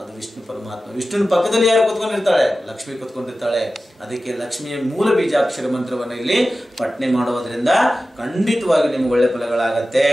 ಅದು ವಿಷ್ಣು ಪರಮಾತ್ಮ. ವಿಷ್ಣುವಿನ ಪಕ್ಕದಲ್ಲಿ ಯಾರು ಕೂತ್ಕೊಂಡಿರ್ತಾಳೆ? ಲಕ್ಷ್ಮಿ ಕೂತ್ಕೊಂಡಿರ್ತಾಳೆ. ಅದಕ್ಕೆ ಲಕ್ಷ್ಮಿಯ ಮೂಲ ಬೀಜಾಕ್ಷರ ಮಂತ್ರವನ್ನು ಇಲ್ಲಿ ಪಠನೆ ಮಾಡೋದ್ರಿಂದ ಖಂಡಿತವಾಗಿ ನಿಮ್ಗೆ ಒಳ್ಳೆ ಫಲಗಳಾಗತ್ತೆ.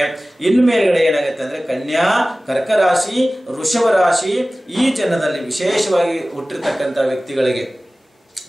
ಇನ್ನು ಮೇಲ್ಗಡೆ ಏನಾಗುತ್ತೆ ಅಂದ್ರೆ ಕನ್ಯಾ ಕರ್ಕ ರಾಶಿ ವೃಷಭ ರಾಶಿ ಈ ಜನದಲ್ಲಿ ವಿಶೇಷವಾಗಿ ಹುಟ್ಟಿರ್ತಕ್ಕಂಥ ವ್ಯಕ್ತಿಗಳಿಗೆ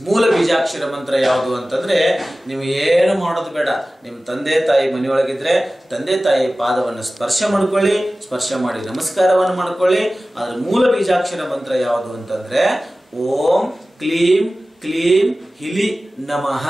ಮೂಲ ಬೀಜಾಕ್ಷರ ಮಂತ್ರ ಯಾವುದು ಅಂತಂದ್ರೆ, ನೀವು ಏನು ಮಾಡೋದು ಬೇಡ. ನಿಮ್ಮ ತಂದೆ, ತಾಯಿ ಮನೆಯೊಳಗಿದ್ರೆ ತಂದೆ, ತಾಯಿ ಪಾದವನ್ನು ಸ್ಪರ್ಶ ಮಾಡ್ಕೊಳ್ಳಿ, ಸ್ಪರ್ಶ ಮಾಡಿ ನಮಸ್ಕಾರವನ್ನು ಮಾಡ್ಕೊಳ್ಳಿ. ಅದ್ರ ಮೂಲ ಬೀಜಾಕ್ಷರ ಮಂತ್ರ ಯಾವುದು ಅಂತಂದ್ರೆ, ಓಂ ಕ್ಲೀಂ ಕ್ಲೀಂ ಹಿಲಿ ನಮಃ.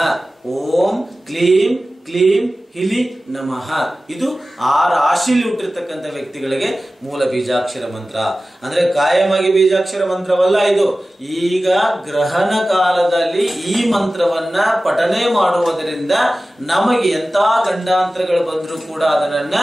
ಓಂ ಕ್ಲೀಂ ಕ್ಲೀಂ ಹಿಲಿ ನಮಃ. ಇದು ಆ ರಾಶಿಯಲ್ಲಿ ಹುಟ್ಟಿರ್ತಕ್ಕಂಥ ವ್ಯಕ್ತಿಗಳಿಗೆ ಮೂಲ ಬೀಜಾಕ್ಷರ ಮಂತ್ರ. ಅಂದ್ರೆ ಕಾಯಮಾಗಿ ಬೀಜಾಕ್ಷರ ಮಂತ್ರವಲ್ಲ ಇದು. ಈಗ ಗ್ರಹಣ ಕಾಲದಲ್ಲಿ ಈ ಮಂತ್ರವನ್ನ ಪಠನೆ ಮಾಡುವುದರಿಂದ ನಮಗೆ ಎಂತ ಗಂಡಾಂತರಗಳು ಬಂದರೂ ಕೂಡ ಅದನ್ನ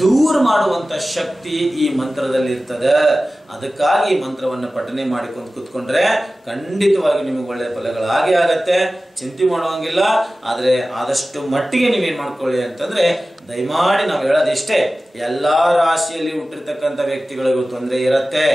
ದೂರ ಮಾಡುವಂತ ಶಕ್ತಿ ಈ ಮಂತ್ರದಲ್ಲಿ ಇರ್ತದೆ ಅದಕ್ಕಾಗಿ ಈ ಮಂತ್ರವನ್ನ ಪಠನೆ ಮಾಡಿಕೊಂಡು ಕುತ್ಕೊಂಡ್ರೆ ಖಂಡಿತವಾಗಿ ನಿಮಗೆ ಒಳ್ಳೆ ಫಲಗಳು ಹಾಗೆ ಆಗತ್ತೆ. ಚಿಂತೆ ಮಾಡುವಂಗಿಲ್ಲ. ಆದ್ರೆ ಆದಷ್ಟು ಮಟ್ಟಿಗೆ ನೀವೇನ್ ಮಾಡ್ಕೊಳ್ಳಿ ಅಂತಂದ್ರೆ ದಯಮಾಡಿ ನಾವು ಹೇಳೋದಿಷ್ಟೇ ಎಲ್ಲಾ ರಾಶಿಯಲ್ಲಿ ಹುಟ್ಟಿರ್ತಕ್ಕಂಥ ವ್ಯಕ್ತಿಗಳಿಗೂ ತೊಂದರೆ ಇರತ್ತೆ.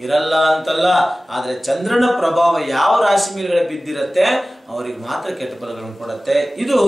ಇರಲ್ಲ ಅಂತಲ್ಲ. ಆದ್ರೆ ಚಂದ್ರನ ಪ್ರಭಾವ ಯಾವ ರಾಶಿ ಮೇಲೆ ಬಿದ್ದಿರತ್ತೆ? ಅವರಿಗೆ ಮಾತ್ರ ಕೆಟ್ಟ ಫಲಗಳನ್ನು ಕೊಡುತ್ತೆ. ಇದು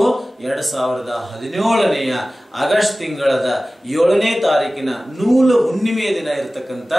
ಎರಡ್ ಸಾವಿರದ ಹದಿನೇಳನೆಯ ಆಗಸ್ಟ್ ತಿಂಗಳದ ಏಳನೇ ತಾರೀಕಿನ ನೂಲು ಹುಣ್ಣಿಮೆಯ ದಿನ ಇರತಕ್ಕಂತ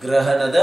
ಗ್ರಹಣದ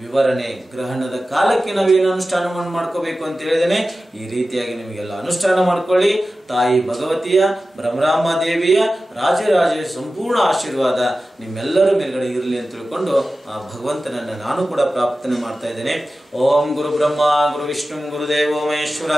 ವಿವರಣೆ. ಗ್ರಹಣದ ಕಾಲಕ್ಕೆ ನಾವೇನು ಅನುಷ್ಠಾನವನ್ನು ಮಾಡ್ಕೋಬೇಕು ಅಂತ ಹೇಳಿದೇನೆ ಈ ರೀತಿಯಾಗಿ ನಿಮಗೆಲ್ಲ ಅನುಷ್ಠಾನ ಮಾಡ್ಕೊಳ್ಳಿ. ತಾಯಿ ಭಗವತಿಯ, ಬ್ರಹ್ಮರಾಮ ದೇವಿಯ ರಾಜರಾಜ ಸಂಪೂರ್ಣ ಆಶೀರ್ವಾದ ನಿಮ್ಮೆಲ್ಲರ ಮೇಲ್ಗಡೆ ಇರಲಿ ಅಂತ ತಿಳ್ಕೊಂಡು ಆ ಭಗವಂತನನ್ನ ನಾನು ಕೂಡ ಪ್ರಾರ್ಥನೆ ಮಾಡ್ತಾ ಇದ್ದೇನೆ. ಓಂ ಗುರು ಬ್ರಹ್ಮ, ಗುರು ವಿಷ್ಣು, ಗುರುದೇವ, ಮಹೇಶ್ವರ.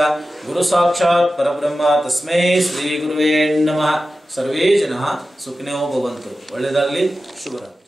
ಗುರು ಸಾಕ್ಷಾತ್ ಪರಬ್ರಹ್ಮ ತಸ್ಮೈ ಶ್ರೀ ಗುರುವೇ ನಮಃ. ಸರ್ವೇ ಜನ ಸುಖಿನೋ ಭವಂತು. ಒಳ್ಳೆಯದಾಗಲಿ ಶುಭರಾತ್ರಿ.